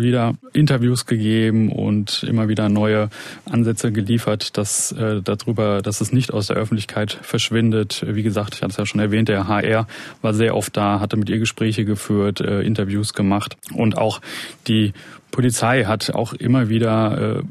wieder Interviews gegeben und immer wieder neue Ansätze geliefert, dass äh, darüber dass es nicht aus der Öffentlichkeit verschwindet. Wie gesagt, ich hatte es ja schon erwähnt, der HR war sehr oft da, hatte mit ihr Gespräche geführt, äh, Interviews gemacht und auch die Polizei hat auch immer wieder äh,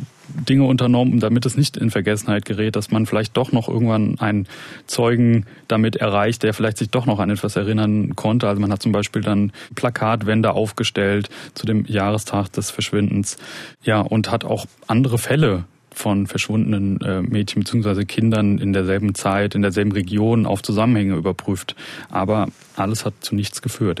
Dinge unternommen, damit es nicht in Vergessenheit gerät, dass man vielleicht doch noch irgendwann einen Zeugen damit erreicht, der vielleicht sich doch noch an etwas erinnern konnte. Also man hat zum Beispiel dann Plakatwände aufgestellt zu dem Jahrestag des Verschwindens. Ja, und hat auch andere Fälle von verschwundenen äh, Mädchen bzw. Kindern in derselben Zeit, in derselben Region auf Zusammenhänge überprüft. Aber alles hat zu nichts geführt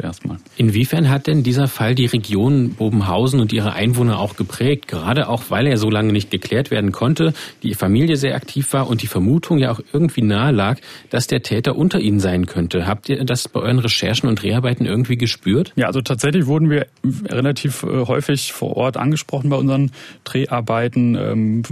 erstmal. Inwiefern hat denn dieser Fall die Region Bobenhausen und ihre Einwohner auch geprägt? Gerade auch, weil er so lange nicht geklärt werden konnte, die Familie sehr aktiv war und die Vermutung ja auch irgendwie nahe lag, dass der Täter unter ihnen sein könnte. Habt ihr das bei euren Recherchen und Dreharbeiten irgendwie gespürt? Ja, also tatsächlich wurden wir relativ äh, häufig vor Ort angesprochen bei unseren Dreharbeiten. Ähm,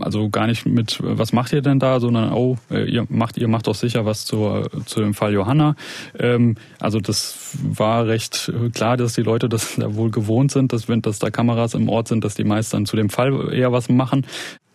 also gar nicht mit, was macht ihr denn da, sondern, oh, äh, ihr macht, ihr macht doch sicher was zur, zu dem Fall Johanna. Ähm, also das war recht klar, dass die Leute das da wohl gewohnt sind, dass wenn dass da Kameras im Ort sind, dass die meisten dann zu dem Fall eher was machen.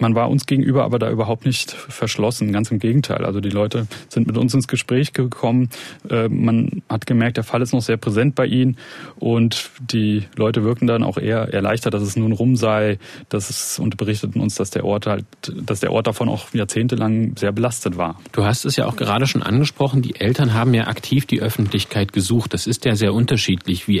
Man war uns gegenüber aber da überhaupt nicht verschlossen, ganz im Gegenteil. Also die Leute sind mit uns ins Gespräch gekommen. Äh, man hat gemerkt, der Fall ist noch sehr präsent bei ihnen und die Leute wirken dann auch eher erleichtert, dass es nun rum sei, dass es und berichteten uns, dass der Ort halt, dass der Ort davon auch jahrzehntelang sehr belastet war. Du hast es ja auch gerade schon angesprochen, die Eltern haben ja aktiv die Öffentlichkeit gesucht. Das ist ja sehr unterschiedlich, wie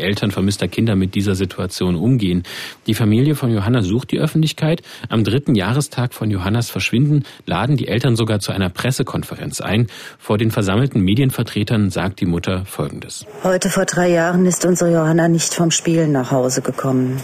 Eltern vermisster Kinder mit dieser Situation umgehen. Die Familie von Johanna sucht die Öffentlichkeit. Am dritten Jahrestag Jahrestag von Johannas Verschwinden laden die Eltern sogar zu einer Pressekonferenz ein. Vor den versammelten Medienvertretern sagt die Mutter Folgendes. Heute vor drei Jahren ist unsere Johanna nicht vom Spielen nach Hause gekommen.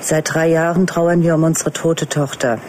Seit drei Jahren trauern wir um unsere tote Tochter.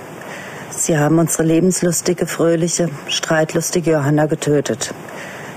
Sie haben unsere lebenslustige, fröhliche, streitlustige Johanna getötet.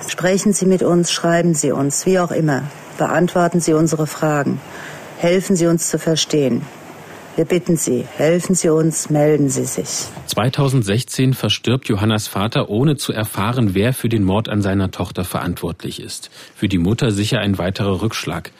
Sprechen Sie mit uns, schreiben Sie uns, wie auch immer. Beantworten Sie unsere Fragen. Helfen Sie uns zu verstehen. Wir bitten Sie, helfen Sie uns, melden Sie sich. 2016 verstirbt Johannas Vater, ohne zu erfahren, wer für den Mord an seiner Tochter verantwortlich ist. Für die Mutter sicher ein weiterer Rückschlag.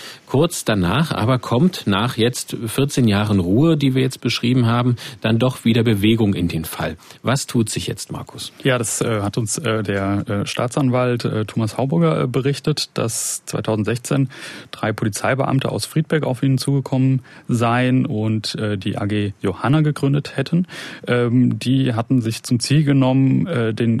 Kurz danach aber kommt nach jetzt 14 Jahren Ruhe, die wir jetzt beschrieben haben, dann doch wieder Bewegung in den Fall. Was tut sich jetzt, Markus? Ja, das äh, hat uns äh, der äh, Staatsanwalt Thomas Hauburger berichtet, dass 2016 drei Polizeibeamte aus Friedberg auf ihn zugekommen seien und die AG Johanna gegründet hätten. Ähm, die hatten sich zum Ziel genommen, den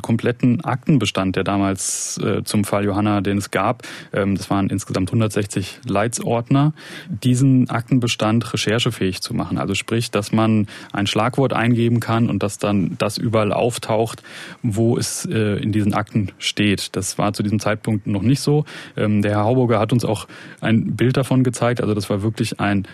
kompletten Aktenbestand, der damals zum Fall Johanna, den es gab, ähm, das waren insgesamt 160 Leits Leitsordner, diesen Aktenbestand recherchefähig zu machen. Also sprich, dass man ein Schlagwort eingeben kann und dass dann das überall auftaucht, wo es äh, in diesen Akten steht. Das war zu diesem Zeitpunkt noch nicht so. Ähm, der Herr Hauburger hat uns auch ein Bild davon gezeigt. Also das war wirklich ein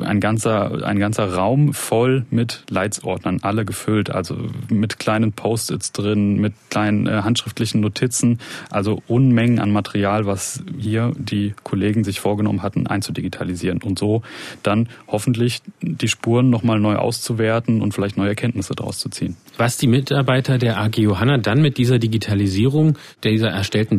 ein ganzer, ein ganzer Raum voll mit Leitsordnern, alle gefüllt, also mit kleinen Post-its drin, mit kleinen äh, handschriftlichen Notizen, also Unmengen an Material, was hier die Kollegen sich vorgenommen hatten, einzudigitalisieren und so dann hoffentlich die Spuren nochmal neu auszuwerten und vielleicht neue Erkenntnisse daraus zu ziehen. Was die Mitarbeiter der AG Johanna dann mit dieser Digitalisierung dieser erstellten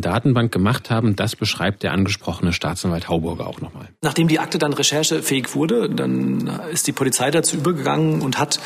Datenbank gemacht haben, das beschreibt der angesprochene Staatsanwalt Hauburger auch nochmal. Nachdem die Akte dann recherchefähig wurde, wurde, dann ist die Polizei dazu übergegangen und hat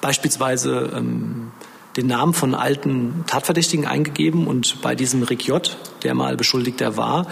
beispielsweise ähm, den Namen von alten Tatverdächtigen eingegeben und bei diesem Rick J., der mal Beschuldigter war,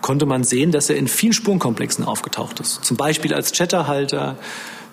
konnte man sehen, dass er in vielen Spurenkomplexen aufgetaucht ist. Zum Beispiel als Chatterhalter,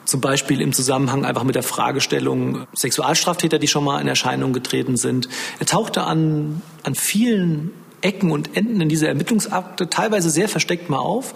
zum Beispiel im Zusammenhang einfach mit der Fragestellung Sexualstraftäter, die schon mal in Erscheinung getreten sind. Er tauchte an, an vielen Ecken und Enden in dieser Ermittlungsakte teilweise sehr versteckt mal auf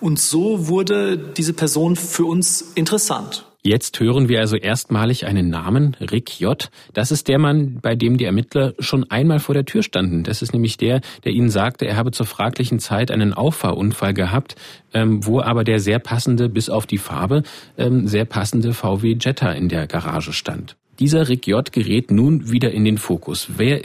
und so wurde diese Person für uns interessant. Jetzt hören wir also erstmalig einen Namen, Rick J. Das ist der Mann, bei dem die Ermittler schon einmal vor der Tür standen. Das ist nämlich der, der ihnen sagte, er habe zur fraglichen Zeit einen Auffahrunfall gehabt, ähm, wo aber der sehr passende, bis auf die Farbe, ähm, sehr passende VW Jetta in der Garage stand. Dieser Rick J. gerät nun wieder in den Fokus. Wer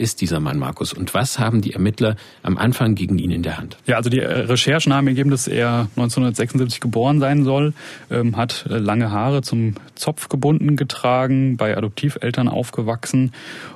ist dieser Mann, Markus? Und was haben die Ermittler am Anfang gegen ihn in der Hand? Ja, also die äh, Recherchen haben ergeben, dass er 1976 geboren sein soll, ähm, hat äh, lange Haare zum Zopf gebunden getragen, bei Adoptiveltern aufgewachsen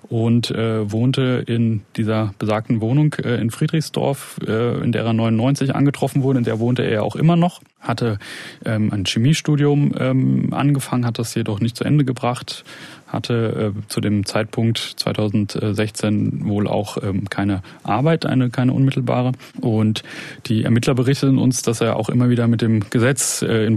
und äh, wohnte in dieser besagten Wohnung äh, in Friedrichsdorf, äh, in der er 99 angetroffen wurde, in der wohnte er auch immer noch hatte ähm, ein Chemiestudium ähm, angefangen, hat das jedoch nicht zu Ende gebracht, hatte äh, zu dem Zeitpunkt 2016 wohl auch ähm, keine Arbeit, eine keine unmittelbare. Und die Ermittler berichteten uns, dass er auch immer wieder mit dem Gesetz äh, in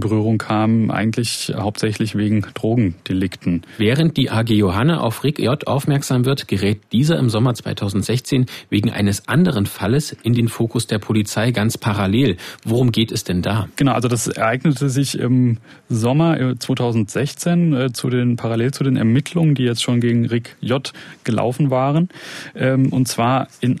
Berührung kam, eigentlich hauptsächlich wegen Drogendelikten. Während die AG Johanna auf Rick J. aufmerksam wird, gerät dieser im Sommer 2016 wegen eines anderen Falles in den Fokus der Polizei ganz parallel. Worum geht es denn da? Genau, also das ereignete sich im Sommer 2016 äh, zu den parallel zu den Ermittlungen Ermittlungen, die jetzt schon gegen Rick J. gelaufen waren. Ähm, und zwar in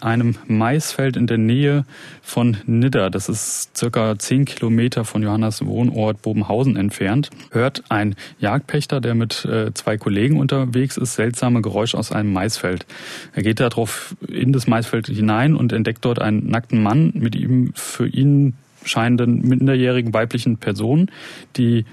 einem Maisfeld in der Nähe von Nidda. Das ist circa zehn Kilometer von Johannas Wohnort Bobenhausen entfernt. Hört ein Jagdpächter, der mit äh, zwei Kollegen unterwegs ist, seltsame Geräusche aus einem Maisfeld. Er geht darauf in das Maisfeld hinein und entdeckt dort einen nackten Mann mit ihm für ihn scheinenden minderjährigen weiblichen Person, die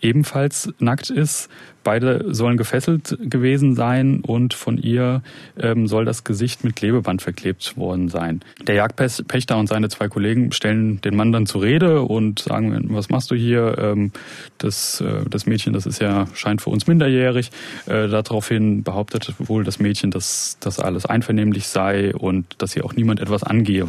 ebenfalls nackt ist, Beide sollen gefesselt gewesen sein und von ihr ähm, soll das Gesicht mit Klebeband verklebt worden sein. Der Jagdpächter und seine zwei Kollegen stellen den Mann dann zur Rede und sagen, was machst du hier? Ähm, das, äh, das Mädchen, das ist ja, scheint für uns minderjährig. Äh, daraufhin behauptet wohl das Mädchen, dass das alles einvernehmlich sei und dass hier auch niemand etwas angehe,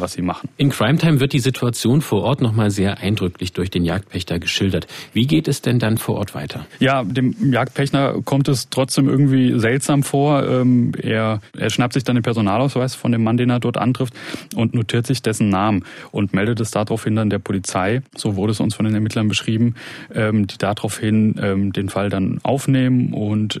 was sie machen. In Crime Time wird die Situation vor Ort nochmal sehr eindrücklich durch den Jagdpächter geschildert. Wie geht es denn dann vor Ort weiter? Ja, dem Jagdpächter Rechner kommt es trotzdem irgendwie seltsam vor. Ähm, er, er schnappt sich dann den Personalausweis von dem Mann, den er dort antrifft und notiert sich dessen Namen und meldet es daraufhin dann der Polizei. So wurde es uns von den Ermittlern beschrieben, ähm, die daraufhin ähm, den Fall dann aufnehmen und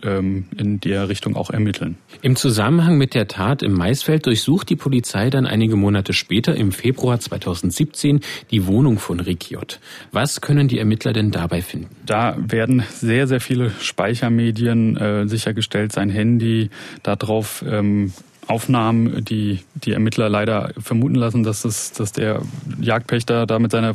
in der Richtung auch ermitteln. Im Zusammenhang mit der Tat im Maisfeld durchsucht die Polizei dann einige Monate später, im Februar 2017, die Wohnung von Rick J. Was können die Ermittler denn dabei finden? Da werden sehr, sehr viele Speicher Speichermedien äh, sichergestellt, sein Handy, darauf ähm, Aufnahmen, die die Ermittler leider vermuten lassen, dass, es, dass der Jagdpächter da mit seiner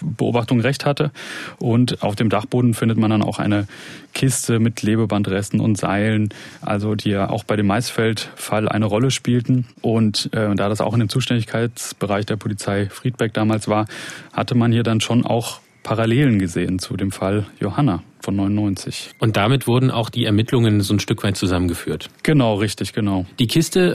Beobachtung recht hatte. Und auf dem Dachboden findet man dann auch eine Kiste mit Lebebandresten und Seilen, also die ja auch bei dem Maisfeldfall eine Rolle spielten. Und äh, da das auch in dem Zuständigkeitsbereich der Polizei Friedbeck damals war, hatte man hier dann schon auch Parallelen gesehen zu dem Fall Johanna von 99. Und damit wurden auch die Ermittlungen so ein Stück weit zusammengeführt. Genau, richtig, genau. Die Kiste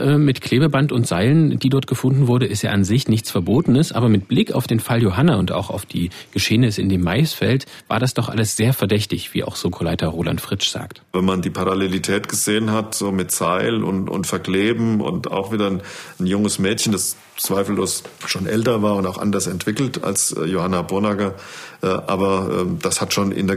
äh, mit Klebeband und Seilen, die dort gefunden wurde, ist ja an sich nichts Verbotenes, aber mit Blick auf den Fall Johanna und auch auf die Geschehnisse in dem Maisfeld war das doch alles sehr verdächtig, wie auch Sokoleiter Roland Fritsch sagt. Wenn man die Parallelität gesehen hat, so mit Seil und, und Verkleben und auch wieder ein, ein junges Mädchen, das zweifellos schon älter war und auch anders entwickelt als äh, Johanna Bonagger. Äh, aber ähm, das hat schon in der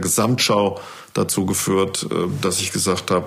Gesamtschau dazu geführt, äh, dass ich gesagt habe,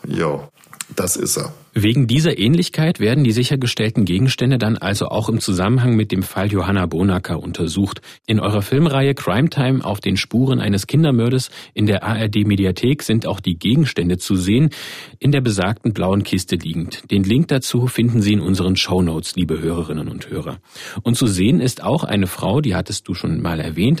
ja, das ist er. Wegen dieser Ähnlichkeit werden die sichergestellten Gegenstände dann also auch im Zusammenhang mit dem Fall Johanna Bonacker untersucht. In eurer Filmreihe Crime Time auf den Spuren eines Kindermördes in der ARD Mediathek sind auch die Gegenstände zu sehen, in der besagten blauen Kiste liegend. Den Link dazu finden Sie in unseren Show Notes, liebe Hörerinnen und Hörer. Und zu sehen ist auch eine Frau, die hattest du schon mal erwähnt,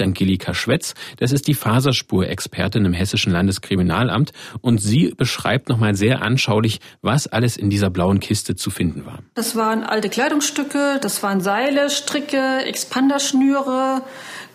Angelika Schwetz. Das ist die Faserspurexpertin im Hessischen Landeskriminalamt und sie beschreibt nochmal sehr anschaulich, was alles in in dieser blauen Kiste zu finden war? Das waren alte Kleidungsstücke, das waren Seile, Stricke, Expanderschnüre,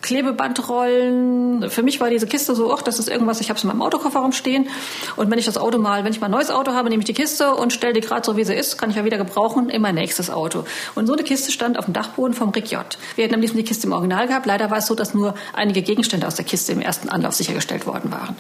Klebebandrollen. Für mich war diese Kiste so, ach, das ist irgendwas, ich habe es in meinem Autokofferraum stehen. Und wenn ich das Auto mal, wenn ich mal ein neues Auto habe, nehme ich die Kiste und stelle die gerade so, wie sie ist, kann ich ja wieder gebrauchen in mein nächstes Auto. Und so eine Kiste stand auf dem Dachboden vom Rick J. Wir hätten am liebsten die Kiste im Original gehabt. Leider war es so, dass nur einige Gegenstände aus der Kiste im ersten Anlauf sichergestellt worden waren.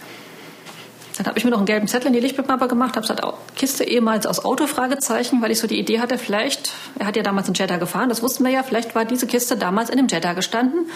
Dann habe ich mir noch einen gelben Zettel in die Lichtbildmappe gemacht, habe gesagt, Kiste ehemals aus Auto, Fragezeichen, weil ich so die Idee hatte, vielleicht, er hat ja damals einen Jetta gefahren, das wussten wir ja, vielleicht war diese Kiste damals in dem Jetta gestanden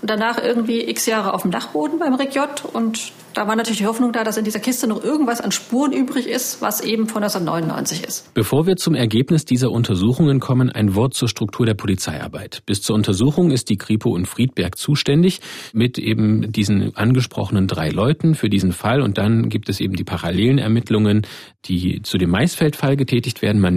und danach irgendwie x Jahre auf dem Dachboden beim J. Und da war natürlich die Hoffnung da, dass in dieser Kiste noch irgendwas an Spuren übrig ist, was eben von 1999 ist. Bevor wir zum Ergebnis dieser Untersuchungen kommen, ein Wort zur Struktur der Polizeiarbeit. Bis zur Untersuchung ist die Kripo in Friedberg zuständig mit eben diesen angesprochenen drei Leuten für diesen Fall und dann gibt es eben die parallelen Ermittlungen, die zu dem Maisfeldfall getätigt werden. Man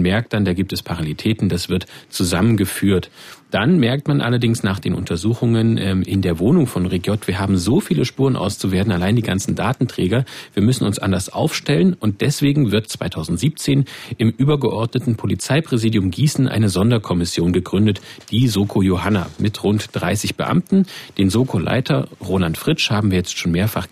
merkt dann, da gibt es Parallelitäten, das wird zusammengeführt. Dann merkt man allerdings nach den Untersuchungen ähm, in der Wohnung von J., wir haben so viele Spuren auszuwerten, allein die ganzen ganzen Datenträger. Wir müssen uns anders aufstellen und deswegen wird 2017 im übergeordneten Polizeipräsidium Gießen eine Sonderkommission gegründet, die Soko Johanna mit rund 30 Beamten. Den Soko-Leiter Roland Fritsch haben wir jetzt schon mehrfach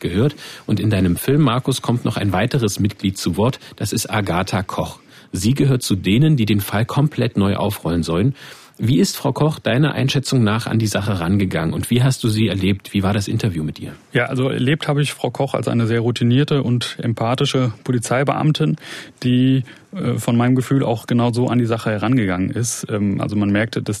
gehört und in deinem Film, Markus, kommt noch ein weiteres Mitglied zu Wort, das ist Agatha Koch. Sie gehört zu denen, die den Fall komplett neu aufrollen sollen. Wie ist Frau Koch deiner Einschätzung nach an die Sache rangegangen und wie hast du sie erlebt? Wie war das Interview mit ihr? Ja, also erlebt habe ich Frau Koch als eine sehr routinierte und empathische Polizeibeamtin, die äh, von meinem Gefühl auch genau so an die Sache herangegangen ist. Ähm, also man merkte, dass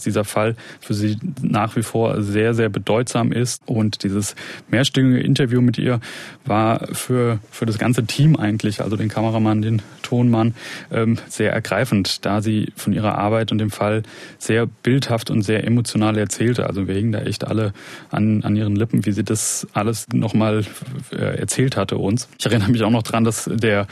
dieser Fall für sie nach wie vor sehr, sehr bedeutsam ist. Und dieses mehrstündige Interview mit ihr war für, für das ganze Team eigentlich, also den Kameramann, den Tonmann, ähm, sehr ergreifend, da sie von ihrer Arbeit und dem Fall sehr bildhaft und sehr emotional erzählte. Also wir hingen da echt alle an, an ihren Lippen, wie sie das alles nochmal äh, erzählt hatte uns. Ich erinnere mich auch noch dran, dass der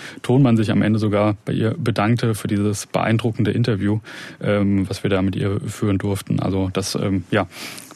Tonmann sich am Ende sogar bei ihr bedankte für dieses beeindruckende Interview, ähm, was wir da mit ihr führen durften. Also das ähm, ja,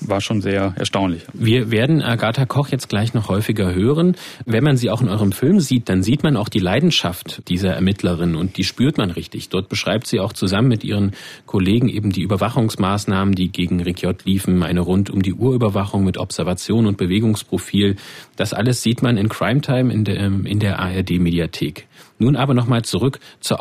war schon sehr erstaunlich. Wir werden Agatha Koch jetzt gleich noch häufiger hören. Wenn man sie auch in eurem Film sieht, dann sieht man auch die Leidenschaft dieser Ermittlerin und die spürt man richtig. Dort beschreibt sie auch zusammen mit ihren Kollegen eben die Überwachungsmaßnahmen, die gegen Rick J. liefen, eine rund um die Uhrüberwachung mit Observation und Bewegungsprofil. Das alles sieht man in Crime Time in der, in der ARD Mediathek. Nun aber nochmal zurück zur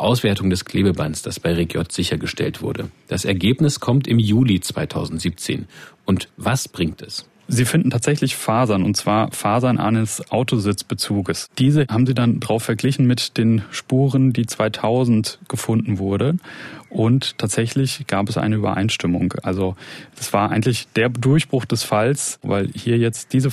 Auswertung des Klebebands, das bei Rick J. sichergestellt wurde. Das Ergebnis kommt im Juli 2017. Und was bringt es? Sie finden tatsächlich Fasern, und zwar Fasern eines Autositzbezuges. Diese haben sie dann drauf verglichen mit den Spuren, die 2000 gefunden wurden. Und tatsächlich gab es eine Übereinstimmung. Also das war eigentlich der Durchbruch des Falls, weil hier jetzt diese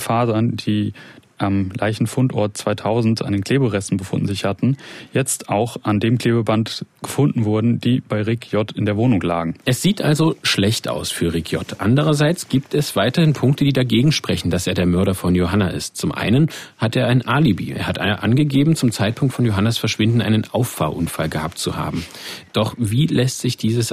Fasern, die am Leichenfundort 2000 an den Kleberesten befunden sich hatten, jetzt auch an dem Klebeband gefunden wurden, die bei Rick J. in der Wohnung lagen. Es sieht also schlecht aus für Rick J. Andererseits gibt es weiterhin Punkte, die dagegen sprechen, dass er der Mörder von Johanna ist. Zum einen hat er ein Alibi. Er hat angegeben, zum Zeitpunkt von Johannas Verschwinden einen Auffahrunfall gehabt zu haben. Doch wie lässt sich dieses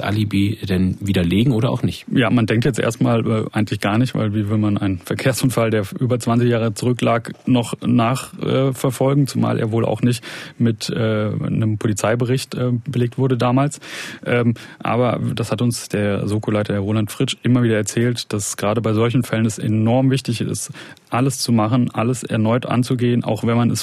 Alibi denn widerlegen oder auch nicht? Ja, man denkt jetzt erstmal äh, eigentlich gar nicht, weil wie will man einen Verkehrsunfall, der über 20 Jahre zurücklag, noch nachverfolgen, zumal er wohl auch nicht mit äh, einem Polizeibericht äh, belegt wurde damals. Ähm, aber das hat uns der Soko-Leiter Roland Fritsch immer wieder erzählt, dass gerade bei solchen Fällen es enorm wichtig ist, alles zu machen, alles erneut anzugehen, auch wenn man es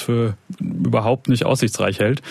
für überhaupt nicht aussichtsreich hält.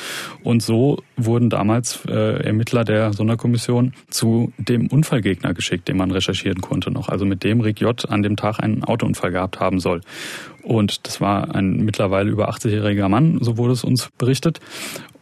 Und so wurden damals äh, Ermittler der Sonderkommission zu dem Unfallgegner geschickt, den man recherchieren konnte noch. Also mit dem Rick J. an dem Tag einen Autounfall gehabt haben soll. Und das war ein mittlerweile über 80-jähriger Mann, so wurde es uns berichtet.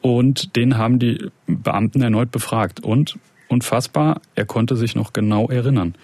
Und den haben die Beamten erneut befragt. Und unfassbar, er konnte sich noch genau erinnern.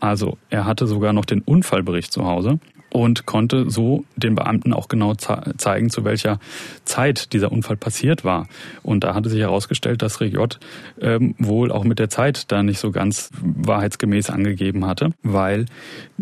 Also er hatte sogar noch den Unfallbericht zu Hause und konnte so den Beamten auch genau zeigen, zu welcher Zeit dieser Unfall passiert war. Und da hatte sich herausgestellt, dass Regiot ähm, wohl auch mit der Zeit da nicht so ganz wahrheitsgemäß angegeben hatte, weil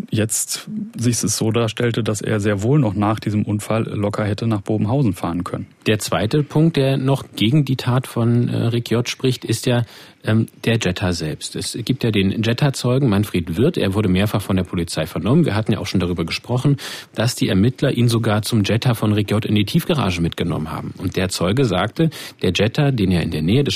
jetzt sich es so darstellte, dass er sehr wohl noch nach diesem Unfall locker hätte nach Bobenhausen fahren können. Der zweite Punkt, der noch gegen die Tat von äh, Regiot spricht, ist ja, der Jetta selbst. Es gibt ja den Jetta-Zeugen Manfred Wirth, er wurde mehrfach von der Polizei vernommen. Wir hatten ja auch schon darüber gesprochen, dass die Ermittler ihn sogar zum Jetta von Rick in die Tiefgarage mitgenommen haben. Und der Zeuge sagte, der Jetta, den er in der Nähe des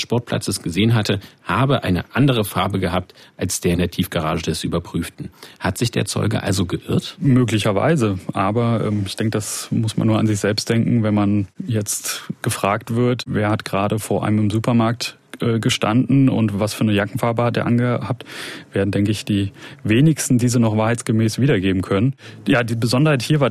Sportplatzes gesehen hatte, habe eine andere Farbe gehabt als der in der Tiefgarage des Überprüften. Hat sich der Zeuge also geirrt? Möglicherweise, aber ähm, ich denke, das muss man nur an sich selbst denken, wenn man jetzt gefragt wird, wer hat gerade vor einem im Supermarkt gestanden und was für eine Jackenfarbe hat er angehabt, werden, denke ich, die wenigsten diese noch wahrheitsgemäß wiedergeben können. Ja, die Besonderheit hier war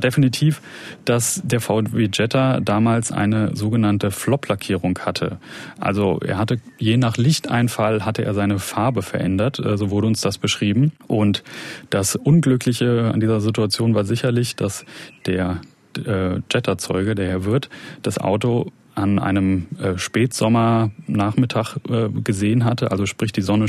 definitiv, dass der VW Jetta damals eine sogenannte Flop-Lackierung hatte. Also er hatte, je nach Lichteinfall hatte er seine Farbe verändert, äh, so wurde uns das beschrieben. Und das Unglückliche an dieser Situation war sicherlich, dass der äh, Jetta-Zeuge, der Herr Wirth, das Auto an einem äh, Spätsommernachmittag äh, gesehen hatte. Also sprich, die Sonne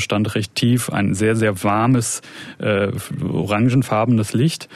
stand recht tief, ein sehr, sehr warmes, äh, orangenfarbenes Licht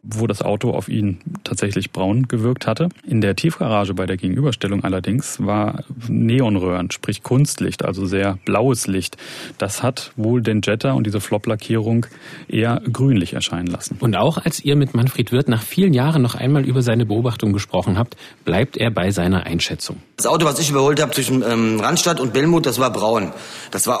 wo das Auto auf ihn tatsächlich braun gewirkt hatte. In der Tiefgarage bei der Gegenüberstellung allerdings war Neonröhren, sprich Kunstlicht, also sehr blaues Licht. Das hat wohl den Jetta und diese Flop-Lackierung eher grünlich erscheinen lassen. Und auch als ihr mit Manfred Wirth nach vielen Jahren noch einmal über seine Beobachtung gesprochen habt, bleibt er bei seiner Einschätzung. Das Auto, was ich überholt habe zwischen ähm, Randstadt und Bellmut, das war braun. Das war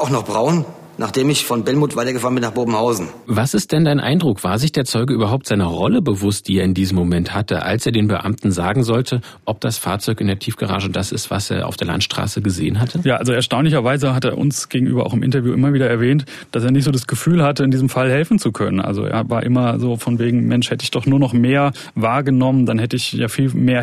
auch noch braun nachdem ich von Bellmut weitergefahren bin nach Bobenhausen. Was ist denn dein Eindruck? War sich der Zeuge überhaupt seiner Rolle bewusst, die er in diesem Moment hatte, als er den Beamten sagen sollte, ob das Fahrzeug in der Tiefgarage das ist, was er auf der Landstraße gesehen hatte? Ja, also erstaunlicherweise hat er uns gegenüber auch im Interview immer wieder erwähnt, dass er nicht so das Gefühl hatte, in diesem Fall helfen zu können. Also er war immer so von wegen, Mensch, hätte ich doch nur noch mehr wahrgenommen, dann hätte ich ja viel mehr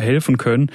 helfen können.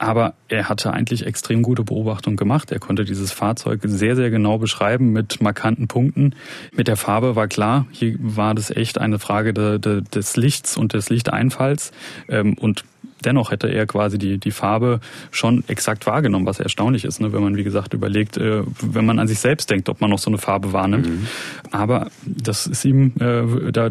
Aber er hatte eigentlich extrem gute Beobachtungen gemacht. Er konnte dieses Fahrzeug sehr, sehr genau beschreiben mit markanten Punkten. Mit der Farbe war klar, hier war das echt eine Frage de, de, des Lichts und des Lichteinfalls. Ähm, und dennoch hätte er quasi die, die Farbe schon exakt wahrgenommen, was erstaunlich ist, ne? wenn man, wie gesagt, überlegt, äh, wenn man an sich selbst denkt, ob man noch so eine Farbe wahrnimmt. Mhm. Aber das ist ihm, äh, da,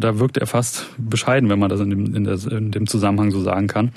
da wirkt er fast bescheiden, wenn man das in dem, in, der, in dem Zusammenhang so sagen kann.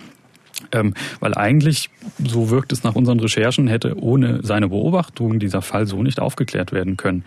Ähm, weil eigentlich, so wirkt es nach unseren Recherchen, hätte ohne seine Beobachtung dieser Fall so nicht aufgeklärt werden können.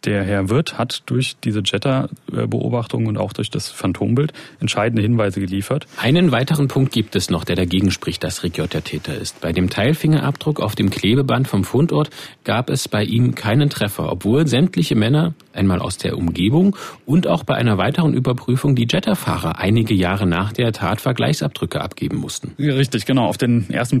Der Herr Wirth hat durch diese Jetta-Beobachtung und auch durch das Phantombild entscheidende Hinweise geliefert. Einen weiteren Punkt gibt es noch, der dagegen spricht, dass Rick J. der Täter ist. Bei dem Teilfingerabdruck auf dem Klebeband vom Fundort gab es bei ihm keinen Treffer, obwohl sämtliche Männer, einmal aus der Umgebung und auch bei einer weiteren Überprüfung die Jetta-Fahrer einige Jahre nach der Tat Vergleichsabdrücke abgeben mussten. Richtig, genau. Auf den ersten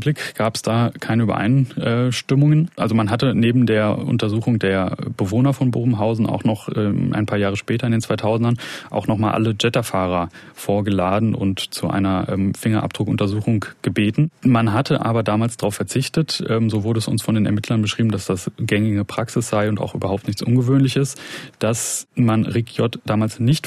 Blick gab es da keine Übereinstimmungen. Also man hatte neben der Untersuchung der Bewohner von Bobenhausen auch noch ähm, ein paar Jahre später in den 2000ern auch nochmal alle Jetta-Fahrer vorgeladen und zu einer ähm, Fingerabdruckuntersuchung gebeten. Man hatte aber damals darauf verzichtet. Ähm, so wurde es uns von den Ermittlern beschrieben, dass das gängige Praxis sei und auch überhaupt nichts Ungewöhnliches, dass man Rick J. damals nicht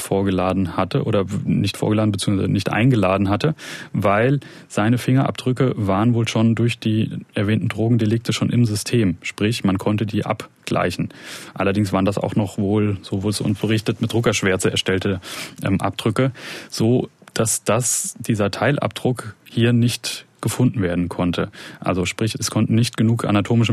vorgeladen hatte oder nicht vorgeladen bzw. nicht eingeladen hatte, weil seine Fingerabdrücke waren wohl schon durch die erwähnten Drogendelikte schon im System. Sprich, man konnte die abgleichen. Allerdings waren das auch noch wohl, so wurde es uns berichtet, mit Druckerschwärze erstellte ähm, Abdrücke, so dass das, dieser Teilabdruck hier nicht gefunden werden konnte. Also sprich, es konnten nicht genug anatomische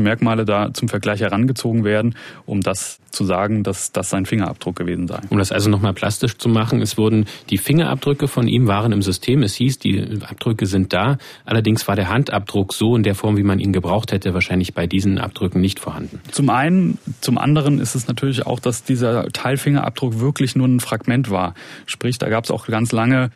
Merkmale da zum Vergleich herangezogen werden, um das zu sagen, dass das sein Fingerabdruck gewesen sei. Um das also nochmal plastisch zu machen, es wurden die Fingerabdrücke von ihm waren im System. Es hieß, die Abdrücke sind da. Allerdings war der Handabdruck so in der Form, wie man ihn gebraucht hätte, wahrscheinlich bei diesen Abdrücken nicht vorhanden. Zum einen, zum anderen ist es natürlich auch, dass dieser Teilfingerabdruck wirklich nur ein Fragment war. Sprich, da gab es auch ganz lange,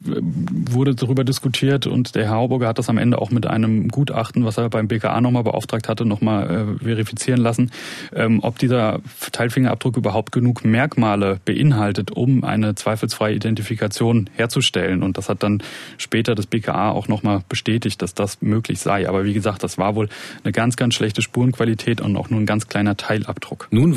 wurde darüber diskutiert und der Herr Hauburger hat das am Ende auch mit einem Gutachten, was er beim BKA nochmal beauftragt hatte, nochmal äh, verifizieren lassen, ähm, ob dieser Teilfingerabdruck überhaupt genug Merkmale beinhaltet, um eine zweifelsfreie Identifikation herzustellen. Und das hat dann später das BKA auch nochmal bestätigt, dass das möglich sei. Aber wie gesagt, das war wohl eine ganz, ganz schlechte Spurenqualität und auch nur ein ganz kleiner Teilabdruck. Nun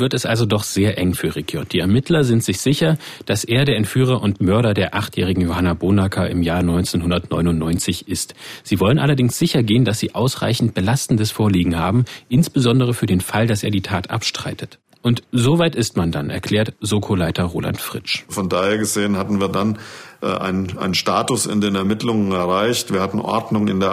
wird es also doch sehr eng für Rikiot. Die Ermittler sind sich sicher, dass er der Entführer und Mörder der achtjährigen Johanna Bonacker im Jahr 1999 ist. Sie wollen allerdings sicher gehen, dass sie ausreichend Belastendes vorliegen haben, insbesondere für den Fall, dass er die Tat abstreitet. Und so weit ist man dann, erklärt Soko-Leiter Roland Fritsch. Von daher gesehen hatten wir dann einen, einen Status in den Ermittlungen erreicht. Wir hatten Ordnung in der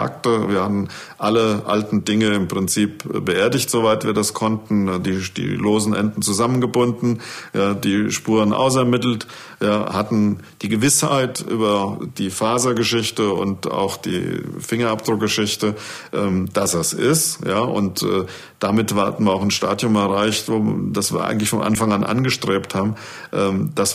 Akte. Wir hatten alle alten Dinge im Prinzip beerdigt, soweit wir das konnten. Die, die losen Enden zusammengebunden, ja, die Spuren ausermittelt, ja, hatten die Gewissheit über die Fasergeschichte und auch die Fingerabdruckgeschichte, ähm, dass es ist. Ja, und äh, damit hatten wir auch ein Stadium erreicht, wo, das wir eigentlich von Anfang an angestrebt haben, ähm, dass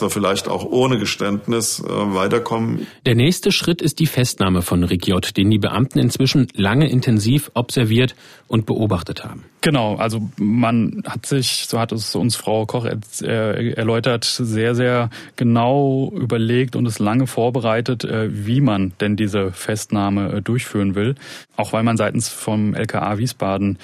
wir vielleicht auch ohne Geständnis äh, weiterkommen. Der nächste Schritt ist die Festnahme von Rigiot, den die Beamten inzwischen lange intensiv observiert und beobachtet haben. Genau, also man hat sich, so hat es uns Frau Koch erläutert, sehr, sehr genau überlegt und es lange vorbereitet, äh, wie man denn diese Festnahme äh, durchführen will. Auch weil man seitens vom LKA Wiesbaden,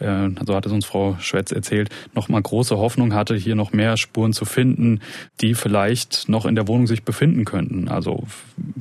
äh, so hat es uns Frau Schwetz erzählt, noch mal große Hoffnung hatte, hier noch mehr Spuren zu finden, die vielleicht noch in der Wohnung sich befinden könnten. Also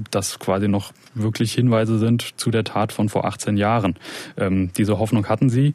dass quasi noch wirklich Hinweise sind zu der Tat von vor 18 Jahren. Ähm, diese Hoffnung hatten sie.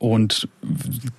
Und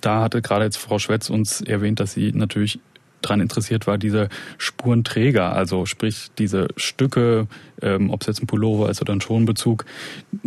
da hatte gerade jetzt Frau Schwetz uns erwähnt, dass sie natürlich daran interessiert war, diese Spurenträger, also sprich diese Stücke, ähm, ob es jetzt ein Pullover ist oder ein Schonbezug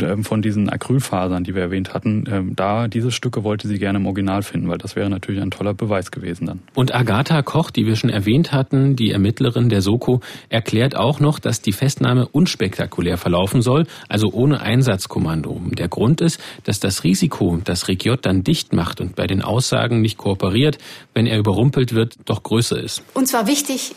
ähm, von diesen Acrylfasern, die wir erwähnt hatten, ähm, da diese Stücke wollte sie gerne im Original finden, weil das wäre natürlich ein toller Beweis gewesen dann. Und Agatha Koch, die wir schon erwähnt hatten, die Ermittlerin der Soko, erklärt auch noch, dass die Festnahme unspektakulär verlaufen soll, also ohne Einsatzkommando. Der Grund ist, dass das Risiko, dass Regiot dann dicht macht und bei den Aussagen nicht kooperiert, wenn er überrumpelt wird, doch größer Größe ist. Uns war wichtig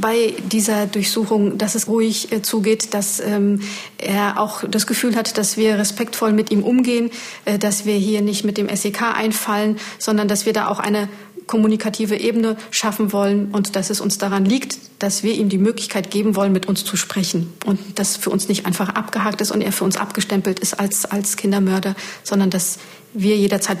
bei dieser Durchsuchung, dass es ruhig äh, zugeht, dass ähm, er auch das Gefühl hat, dass wir respektvoll mit ihm umgehen, äh, dass wir hier nicht mit dem SEK einfallen, sondern dass wir da auch eine kommunikative Ebene schaffen wollen und dass es uns daran liegt, dass wir ihm die Möglichkeit geben wollen, mit uns zu sprechen und das für uns nicht einfach abgehakt ist und er für uns abgestempelt ist als, als Kindermörder, sondern dass wir jederzeit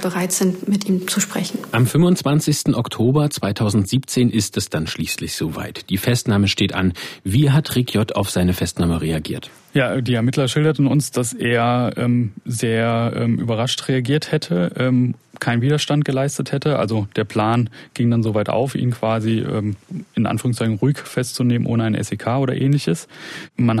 bereit sind, mit ihm zu sprechen. Am 25. Oktober 2017 ist es dann schließlich soweit. Die Festnahme steht an. Wie hat Rick J. auf seine Festnahme reagiert? Ja, die Ermittler schilderten uns, dass er ähm, sehr ähm, überrascht reagiert hätte, ähm, keinen Widerstand geleistet hätte. Also der Plan ging dann soweit auf, ihn quasi ähm, in Anführungszeichen ruhig festzunehmen, ohne ein SEK oder ähnliches. Man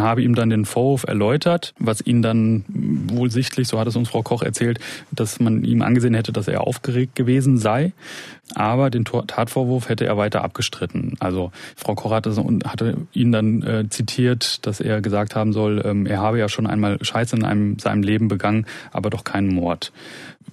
habe ihm dann den Vorwurf erläutert, was ihn dann wohl sichtlich, so hat es uns Frau Koch erzählt, dass man ihm angesehen hätte, dass er aufgeregt gewesen sei. Aber den Tatvorwurf hätte er weiter abgestritten. Also Frau Koch hatte, hatte ihn dann äh, zitiert, dass er gesagt haben soll, ähm, er habe ja schon einmal Scheiße in einem, seinem Leben begangen, aber doch keinen Mord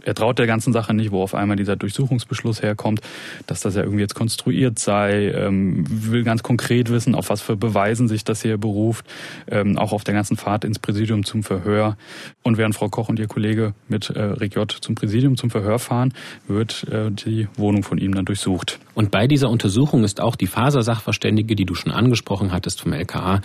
er traut der ganzen Sache nicht, wo auf einmal dieser Durchsuchungsbeschluss herkommt, dass das ja irgendwie jetzt konstruiert sei, ähm, will ganz konkret wissen, auf was für Beweisen sich das hier beruft, ähm, auch auf der ganzen Fahrt ins Präsidium zum Verhör. Und während Frau Koch und ihr Kollege mit äh, Rick J. zum Präsidium zum Verhör fahren, wird äh, die Wohnung von ihm dann durchsucht. Und bei dieser Untersuchung ist auch die Fasersachverständige, die du schon angesprochen hattest vom LKA,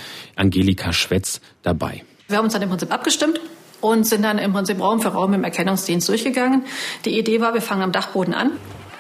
Angelika Schwetz, dabei. Wir haben uns dann im Prinzip abgestimmt und sind dann im Prinzip Raum für Raum im Erkennungsdienst durchgegangen. Die Idee war, wir fangen am Dachboden an.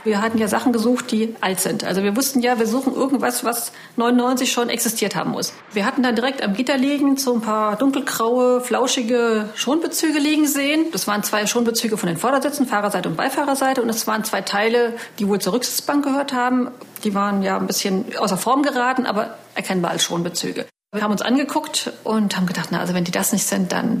Wir hatten ja Sachen gesucht, die alt sind. Also wir wussten ja, wir suchen irgendwas, was 99 schon existiert haben muss. Wir hatten dann direkt am Gitter liegen so ein paar dunkelgraue, flauschige Schonbezüge liegen sehen. Das waren zwei Schonbezüge von den Vordersitzen, Fahrerseite und Beifahrerseite. Und es waren zwei Teile, die wohl zur Rücksitzbank gehört haben. Die waren ja ein bisschen außer Form geraten, aber erkennbar als Schonbezüge. Wir haben uns angeguckt und haben gedacht, na, also wenn die das nicht sind, dann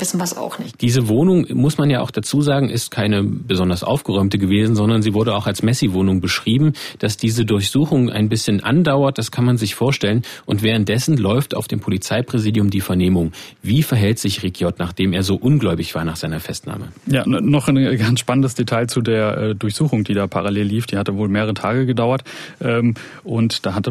wissen wir es auch nicht. Diese Wohnung, muss man ja auch dazu sagen, ist keine besonders aufgeräumte gewesen, sondern sie wurde auch als Messi-Wohnung beschrieben. Dass diese Durchsuchung ein bisschen andauert, das kann man sich vorstellen. Und währenddessen läuft auf dem Polizeipräsidium die Vernehmung. Wie verhält sich Rick J., nachdem er so ungläubig war nach seiner Festnahme? Ja, noch ein ganz spannendes Detail zu der äh, Durchsuchung, die da parallel lief. Die hatte wohl mehrere Tage gedauert. Ähm, und da hatte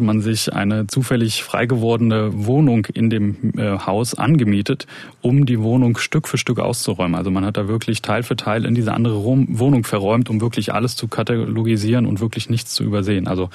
man sich eine zufällig frei gewordene Wohnung in dem äh, Haus angemietet, um die Wohnung Stück für Stück auszuräumen. Also man hat da wirklich Teil für Teil in diese andere Wohnung verräumt, um wirklich alles zu katalogisieren und wirklich nichts zu übersehen. Also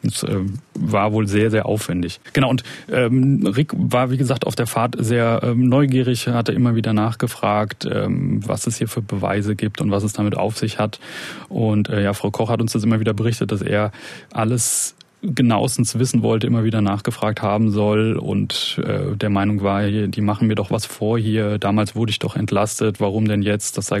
es äh, war wohl sehr, sehr aufwendig. Genau, und ähm, Rick war, wie gesagt, auf der Fahrt sehr ähm, neugierig, hatte immer wieder nachgefragt, ähm, was es hier für Beweise gibt und was es damit auf sich hat. Und äh, ja, Frau Koch hat uns das immer wieder berichtet, dass er alles genauestens wissen wollte, immer wieder nachgefragt haben soll und äh, der Meinung war, die machen mir doch was vor hier. Damals wurde ich doch entlastet. Warum denn jetzt? Das sei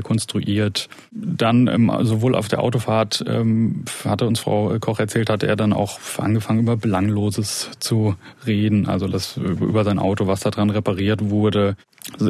konstruiert. Dann ähm, sowohl auf der Autofahrt ähm, hatte uns Frau Koch erzählt, hatte er dann auch angefangen über Belangloses zu reden, also das über sein Auto, was da dran repariert wurde.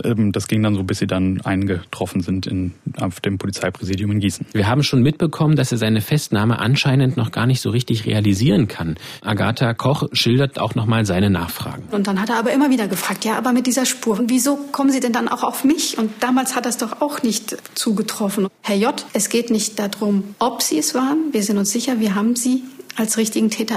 Ähm, das ging dann so, bis sie dann eingetroffen sind in, auf dem Polizeipräsidium in Gießen. Wir haben schon mitbekommen, dass er seine Festnahme anscheinend noch gar nicht so richtig realisieren kann. Agatha Koch schildert auch nochmal seine Nachfragen. Und dann hat er aber immer wieder gefragt, ja, aber mit dieser Spur, wieso kommen Sie denn dann auch auf mich? Und damals hat er es doch auch nicht zugetroffen. Herr J., es geht nicht darum, ob Sie es waren. Wir sind uns sicher, wir haben Sie als richtigen Täter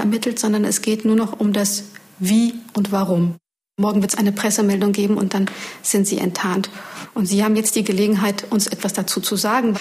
ermittelt, sondern es geht nur noch um das Wie und Warum. Morgen wird es eine Pressemeldung geben und dann sind sie enttarnt. Und sie haben jetzt die Gelegenheit, uns etwas dazu zu sagen.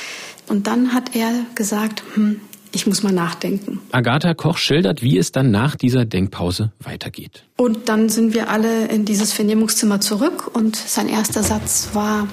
Und dann hat er gesagt, hm, ich muss mal nachdenken. Agatha Koch schildert, wie es dann nach dieser Denkpause weitergeht. Und dann sind wir alle in dieses Vernehmungszimmer zurück und sein erster Satz war,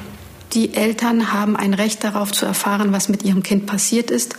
die Eltern haben ein Recht darauf zu erfahren, was mit ihrem Kind passiert ist.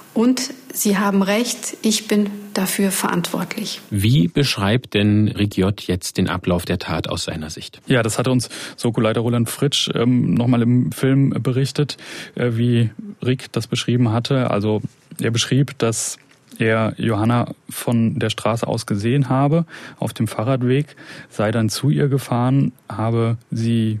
Und Sie haben recht, ich bin dafür verantwortlich. Wie beschreibt denn Rick J. jetzt den Ablauf der Tat aus seiner Sicht? Ja, das hatte uns Soko-Leiter Roland Fritsch ähm, nochmal im Film berichtet, äh, wie Rick das beschrieben hatte. Also er beschrieb, dass er Johanna von der Straße aus gesehen habe, auf dem Fahrradweg, sei dann zu ihr gefahren, habe sie,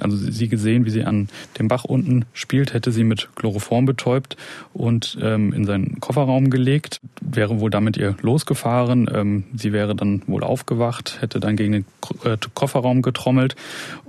also sie gesehen, wie sie an dem Bach unten spielt, hätte sie mit Chloroform betäubt und ähm, in seinen Kofferraum gelegt, wäre wohl damit ihr losgefahren. Ähm, sie wäre dann wohl aufgewacht, hätte dann gegen den äh, Kofferraum getrommelt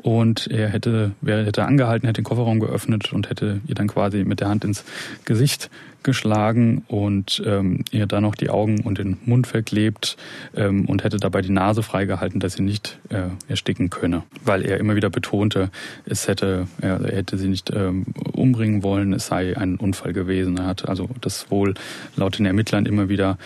und er hätte, wäre, hätte angehalten, hätte den Kofferraum geöffnet und hätte ihr dann quasi mit der Hand ins Gesicht geschlagen und ähm, ihr dann noch die Augen und den Mund verklebt ähm, und hätte dabei die Nase freigehalten, dass sie nicht äh, ersticken könne, weil er immer wieder betonte, es hätte, er, er hätte sie nicht ähm, umbringen wollen, es sei ein Unfall gewesen. Er hat also das wohl laut den Ermittlern immer wieder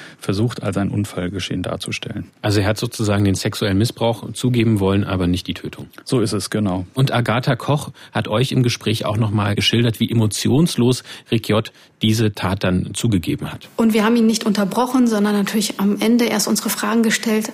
versucht, als ein Unfallgeschehen darzustellen. Also er hat sozusagen den sexuellen Missbrauch zugeben wollen, aber nicht die Tötung. So ist es, genau. Und Agatha Koch hat euch im Gespräch auch nochmal geschildert, wie emotionslos J. diese Tat Tat dann zugegeben hat. Und wir haben ihn nicht unterbrochen, sondern natürlich am Ende erst unsere Fragen gestellt.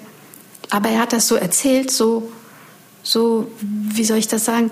Aber er hat das so erzählt, so, so, wie soll ich das sagen,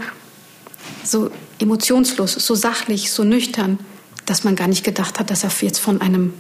so emotionslos, so sachlich, so nüchtern, dass man gar nicht gedacht hat, dass er jetzt von einem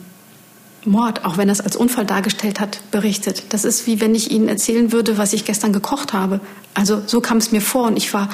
Mord, auch wenn er es als Unfall dargestellt hat, berichtet. Das ist wie wenn ich Ihnen erzählen würde, was ich gestern gekocht habe. Also so kam es mir vor und ich war,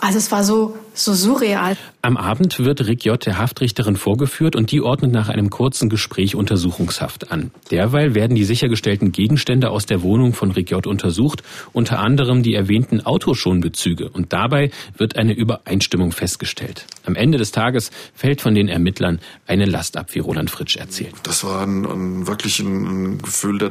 also es war so, so surreal. Am Abend wird Rick J. der Haftrichterin vorgeführt und die ordnet nach einem kurzen Gespräch Untersuchungshaft an. Derweil werden die sichergestellten Gegenstände aus der Wohnung von Rick J. untersucht, unter anderem die erwähnten Autoschonbezüge und dabei wird eine Übereinstimmung festgestellt. Am Ende des Tages fällt von den Ermittlern eine Last ab, wie Roland Fritsch erzählt. Das war ein, ein wirklich ein, ein, Gefühl der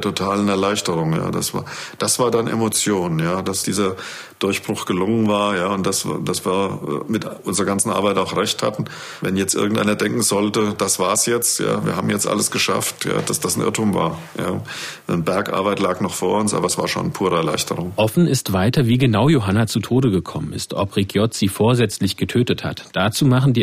totalen Erleichterung. Ja, das war, das war dann Emotion, ja, dass dieser Durchbruch gelungen war, ja, und das, das war mit unserer ganzen Arbeit auch recht hatten. Wenn jetzt irgendeiner denken sollte, das war's jetzt, ja, wir haben jetzt alles geschafft, ja, dass das ein Irrtum war. Ja. Eine Bergarbeit lag noch vor uns, aber es war schon pure Erleichterung. Offen ist weiter, wie genau Johanna zu Tode gekommen ist, ob J. sie vorsätzlich getötet hat. Dazu machen die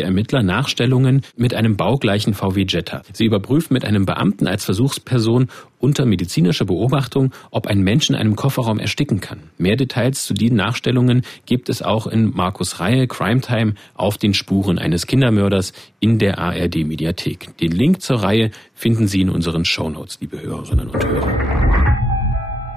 Ermittler Nachstellungen mit einem baugleichen VW Jetta. Sie überprüfen mit einem Beamten als Versuchsperson unter medizinischer Beobachtung, ob ein Mensch in einem Kofferraum ersticken kann. Mehr Details zu diesen Nachstellungen gibt es auch in Markus Reihe Crime Time auf den Spuren eines Kindermörders in der ARD Mediathek. Den Link zur Reihe finden Sie in unseren Shownotes, liebe Hörerinnen und Hörer.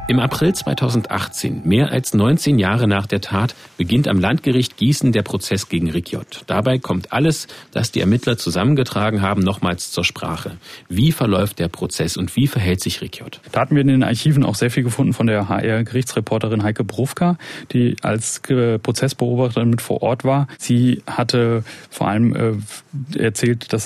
Im April 2018, mehr als 19 Jahre nach der Tat, beginnt am Landgericht Gießen der Prozess gegen Rick J. Dabei kommt alles, das die Ermittler zusammengetragen haben, nochmals zur Sprache. Wie verläuft der Prozess und wie verhält sich Rick J.? Da hatten wir in den Archiven auch sehr viel gefunden von der HR-Gerichtsreporterin Heike Brufka, die als Prozessbeobachterin mit vor Ort war. Sie hatte vor allem äh, erzählt, dass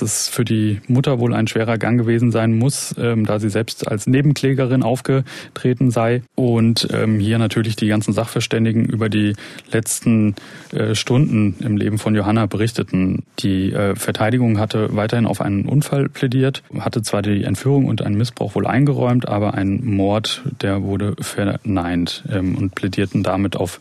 es für die Mutter wohl ein schwerer Gang gewesen sein muss, ähm, da sie selbst als Nebenklägerin aufgetreten sei und ähm, hier natürlich die ganzen Sachverständigen über die letzten äh, Stunden im Leben von Johanna berichteten. Die äh, Verteidigung hatte weiterhin auf einen Unfall plädiert, hatte zwar die Entführung und einen Missbrauch wohl eingeräumt, aber ein Mord, der wurde verneint ähm, und plädierten damit auf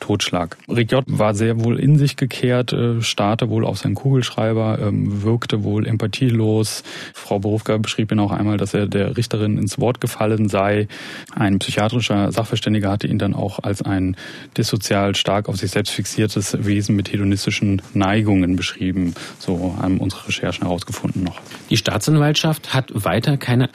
Totschlag. Rick J. war sehr wohl in sich gekehrt, äh, starrte wohl auf seinen Kugelschreiber, ähm, wirkte wohl empathielos. Frau Berufka beschrieb ihn auch einmal, dass er der Richterin ins Wort gefallen sei. Ein Psychiater psychiatrischer Sachverständiger hatte ihn dann auch als ein dissozial stark auf sich selbst fixiertes Wesen mit hedonistischen Neigungen beschrieben. So haben unsere Recherchen herausgefunden noch. Die Staatsanwaltschaft hat weiter keine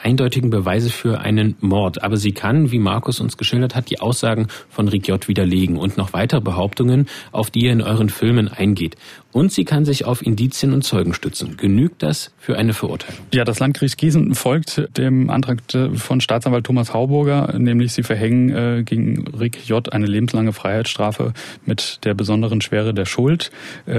eindeutigen Beweise für einen Mord, aber sie kann, wie Markus uns geschildert hat, die Aussagen von J. widerlegen und noch weitere Behauptungen, auf die er in euren Filmen eingeht. Und sie kann sich auf Indizien und Zeugen stützen. Genügt das für eine Verurteilung? Ja, das Landgericht Gießen folgt dem Antrag von Staatsanwalt Thomas Hauburger, nämlich sie verhängen äh, gegen Rick J. eine lebenslange Freiheitsstrafe mit der besonderen Schwere der Schuld äh,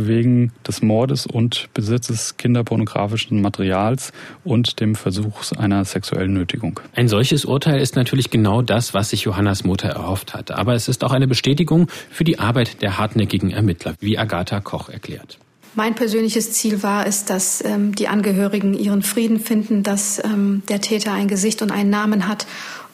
wegen des Mordes und Besitzes kinderpornografischen Materials und dem Versuchs einer sexuellen Nötigung. Ein solches Urteil ist natürlich genau das, was sich Johannas Mutter erhofft hat. Aber es ist auch eine Bestätigung für die Arbeit der hartnäckigen Ermittler, wie Agatha Koch erklärt erklärt. Mein persönliches Ziel war es, dass ähm, die Angehörigen ihren Frieden finden, dass ähm, der Täter ein Gesicht und einen Namen hat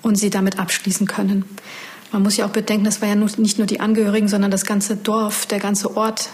und sie damit abschließen können. Man muss ja auch bedenken, das war ja nicht nur die Angehörigen, sondern das ganze Dorf, der ganze Ort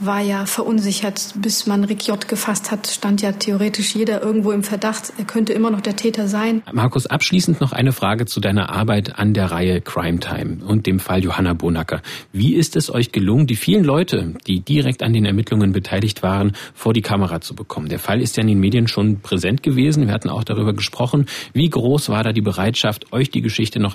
war ja verunsichert. Bis man Rick J. gefasst hat, stand ja theoretisch jeder irgendwo im Verdacht, er könnte immer noch der Täter sein. Markus, abschließend noch eine Frage zu deiner Arbeit an der Reihe Crime Time und dem Fall Johanna Bonacker. Wie ist es euch gelungen, die vielen Leute, die direkt an den Ermittlungen beteiligt waren, vor die Kamera zu bekommen? Der Fall ist ja in den Medien schon präsent gewesen. Wir hatten auch darüber gesprochen. Wie groß war da die Bereitschaft, euch die Geschichte noch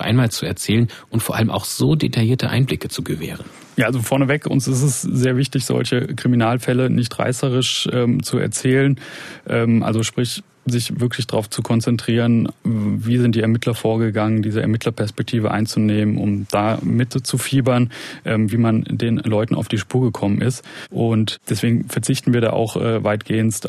einmal zu erzählen und vor allem auch so detaillierte Einblicke zu gewähren? Ja, also vorneweg, uns ist es sehr wichtig, solche Kriminalfälle nicht reißerisch ähm, zu erzählen. Ähm, also sprich, sich wirklich darauf zu konzentrieren, wie sind die Ermittler vorgegangen, diese Ermittlerperspektive einzunehmen, um da mitzufiebern, ähm, wie man den Leuten auf die Spur gekommen ist. Und deswegen verzichten wir da auch äh, weitgehend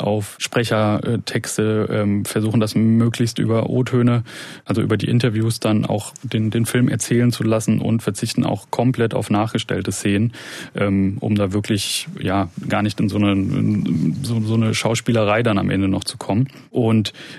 auf Sprechertexte, ähm, versuchen das möglichst über O-Töne, also über die Interviews dann auch den, den Film erzählen zu lassen und verzichten auch komplett auf nachgestellte Szenen, ähm, um da wirklich ja gar nicht in so eine, so, so eine Schauspielerei dann am Ende noch zu kommen.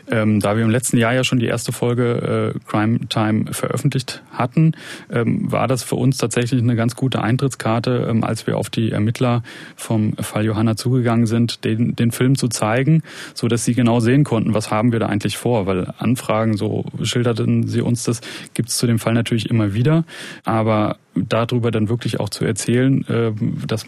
Ähm, da wir im letzten Jahr ja schon die erste Folge äh, Crime Time veröffentlicht hatten, ähm, war das für uns tatsächlich eine ganz gute Eintrittskarte, ähm, als wir auf die Ermittler vom Fall Johanna zugegangen sind, den, den Film zu zeigen, so dass sie genau sehen konnten, was haben wir da eigentlich vor. Weil Anfragen, so schilderten sie uns das, gibt es zu dem Fall natürlich immer wieder. Aber darüber dann wirklich auch zu erzählen, äh, das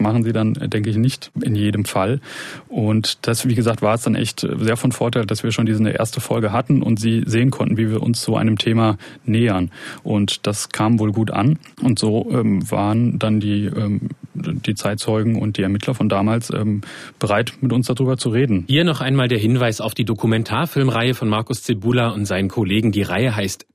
machen sie dann, denke ich, nicht in jedem Fall. Und das, wie gesagt, war es dann echt sehr von Vorteil, dass wir schon diese erste Folge hatten und sie sehen konnten, wie wir uns zu einem Thema nähern. Und das kam wohl gut an. Und so ähm, waren dann die, ähm, die Zeitzeugen und die Ermittler von damals ähm, bereit, mit uns darüber zu reden. Hier noch einmal der Hinweis auf die Dokumentarfilmreihe von Markus Zebula und seinen Kollegen. Die Reihe heißt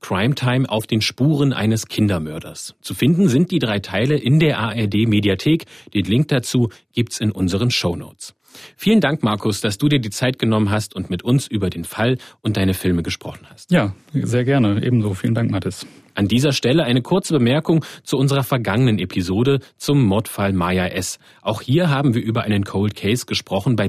Crime Time auf den Spuren eines Kindermörders. Zu finden sind die drei Teile in der ARD Mediathek. Den Link dazu gibt's in unseren Show Notes. Vielen Dank, Markus, dass du dir die Zeit genommen hast und mit uns über den Fall und deine Filme gesprochen hast. Ja, sehr gerne. Ebenso. Vielen Dank, Mathis. An dieser Stelle eine kurze Bemerkung zu unserer vergangenen Episode zum Mordfall Maya S. Auch hier haben wir über einen Cold Case gesprochen, bei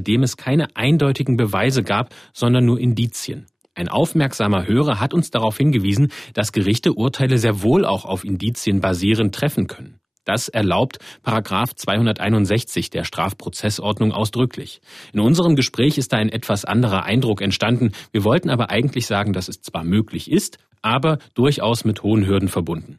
dem es keine eindeutigen Beweise gab, sondern nur Indizien. Ein aufmerksamer Hörer hat uns darauf hingewiesen, dass Gerichte Urteile sehr wohl auch auf Indizien basierend treffen können. Das erlaubt Paragraph 261 der Strafprozessordnung ausdrücklich. In unserem Gespräch ist da ein etwas anderer Eindruck entstanden. Wir wollten aber eigentlich sagen, dass es zwar möglich ist, aber durchaus mit hohen Hürden verbunden.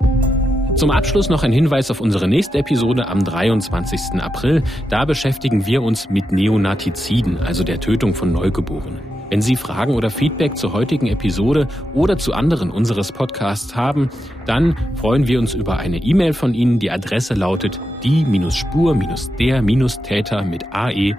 Zum Abschluss noch ein Hinweis auf unsere nächste Episode am 23. April. Da beschäftigen wir uns mit Neonatiziden, also der Tötung von Neugeborenen. Wenn Sie Fragen oder Feedback zur heutigen Episode oder zu anderen unseres Podcasts haben, dann freuen wir uns über eine E-Mail von Ihnen. Die Adresse lautet die-spur-der-täter mit ae.mdr.de.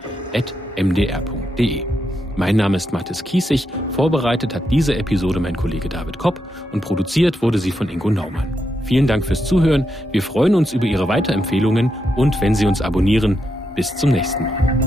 Mein Name ist Mathis Kiesig. Vorbereitet hat diese Episode mein Kollege David Kopp und produziert wurde sie von Ingo Naumann. Vielen Dank fürs Zuhören. Wir freuen uns über Ihre Weiterempfehlungen und wenn Sie uns abonnieren. Bis zum nächsten Mal.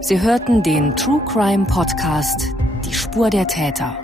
Sie hörten den True Crime Podcast Die Spur der Täter.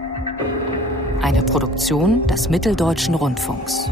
Eine Produktion des Mitteldeutschen Rundfunks.